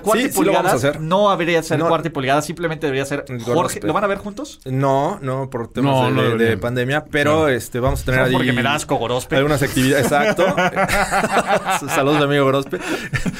cuarto Sí, y sí lo vamos a pulgadas hacer. no debería ser No. cuarto y pulgadas, simplemente debería ser Jorge. Gorospe. ¿Lo van a ver juntos? No, no, por temas No, de, no de- de deberían. pandemia, pero este vamos a tener ahí porque me da asco Gorospe. algunas actividades, exacto. Saludos, amigo Gorospe.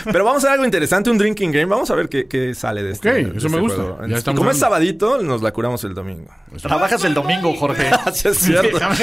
Pero vamos a hacer algo interesante, un drinking game. Vamos a ver qué, qué sale de este. Ok, de eso este me gusta. juego. Ya como es sabadito, nos la curamos el domingo. Trabajas el domingo, Jorge. Sí, es cierto. No,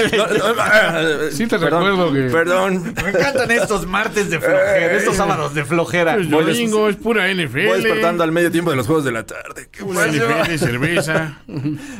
Sí te perdón, recuerdo que- Perdón. Me encantan estos martes de flojera, estos sábados de flojera. El Voy domingo es pura NFL. Voy despertando al medio tiempo de los juegos de la tarde. ¿Qué? NFL, cerveza.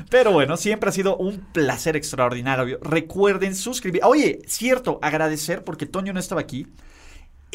Pero bueno, siempre ha sido un placer extraordinario. Recuerden suscribir. Oye, cierto, agradecer porque Toño no estaba aquí.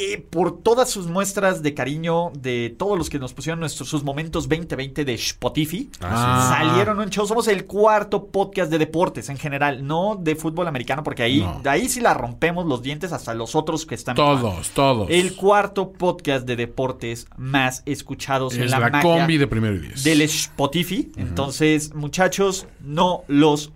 Eh, por todas sus muestras de cariño de todos los que nos pusieron nuestros sus momentos 2020 de Spotify. Ah, sí. Salieron un show. Somos el cuarto podcast de deportes en general, no de fútbol americano, porque ahí, No. ahí sí la rompemos los dientes hasta los otros que están. Todos, todos. El cuarto podcast de deportes más escuchados en es la, la, magia combi de primero y diez. del Spotify. Entonces, muchachos, no los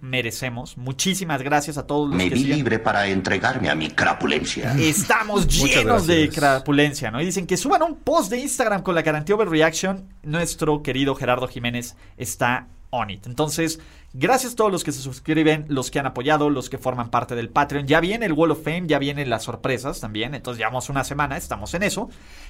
merecemos. Muchísimas gracias a todos los Me que vi siguen. libre para entregarme a mi crapulencia. Estamos llenos de gracias. crapulencia, ¿no? Y dicen que suban un post de Instagram con la garantía Overreaction. Nuestro querido Gerardo Jiménez está on it. Entonces, gracias a todos los que se suscriben, los que han apoyado, los que forman parte del Patreon. Ya viene el Wall of Fame, ya vienen las sorpresas también. Entonces, llevamos una semana, estamos en eso.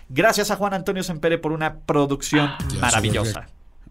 Gracias a Juan Antonio Sempere por una producción Ya maravillosa.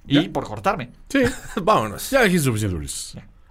Ya. Y por cortarme. Sí, Vámonos. ya dijiste suficiente, Luis.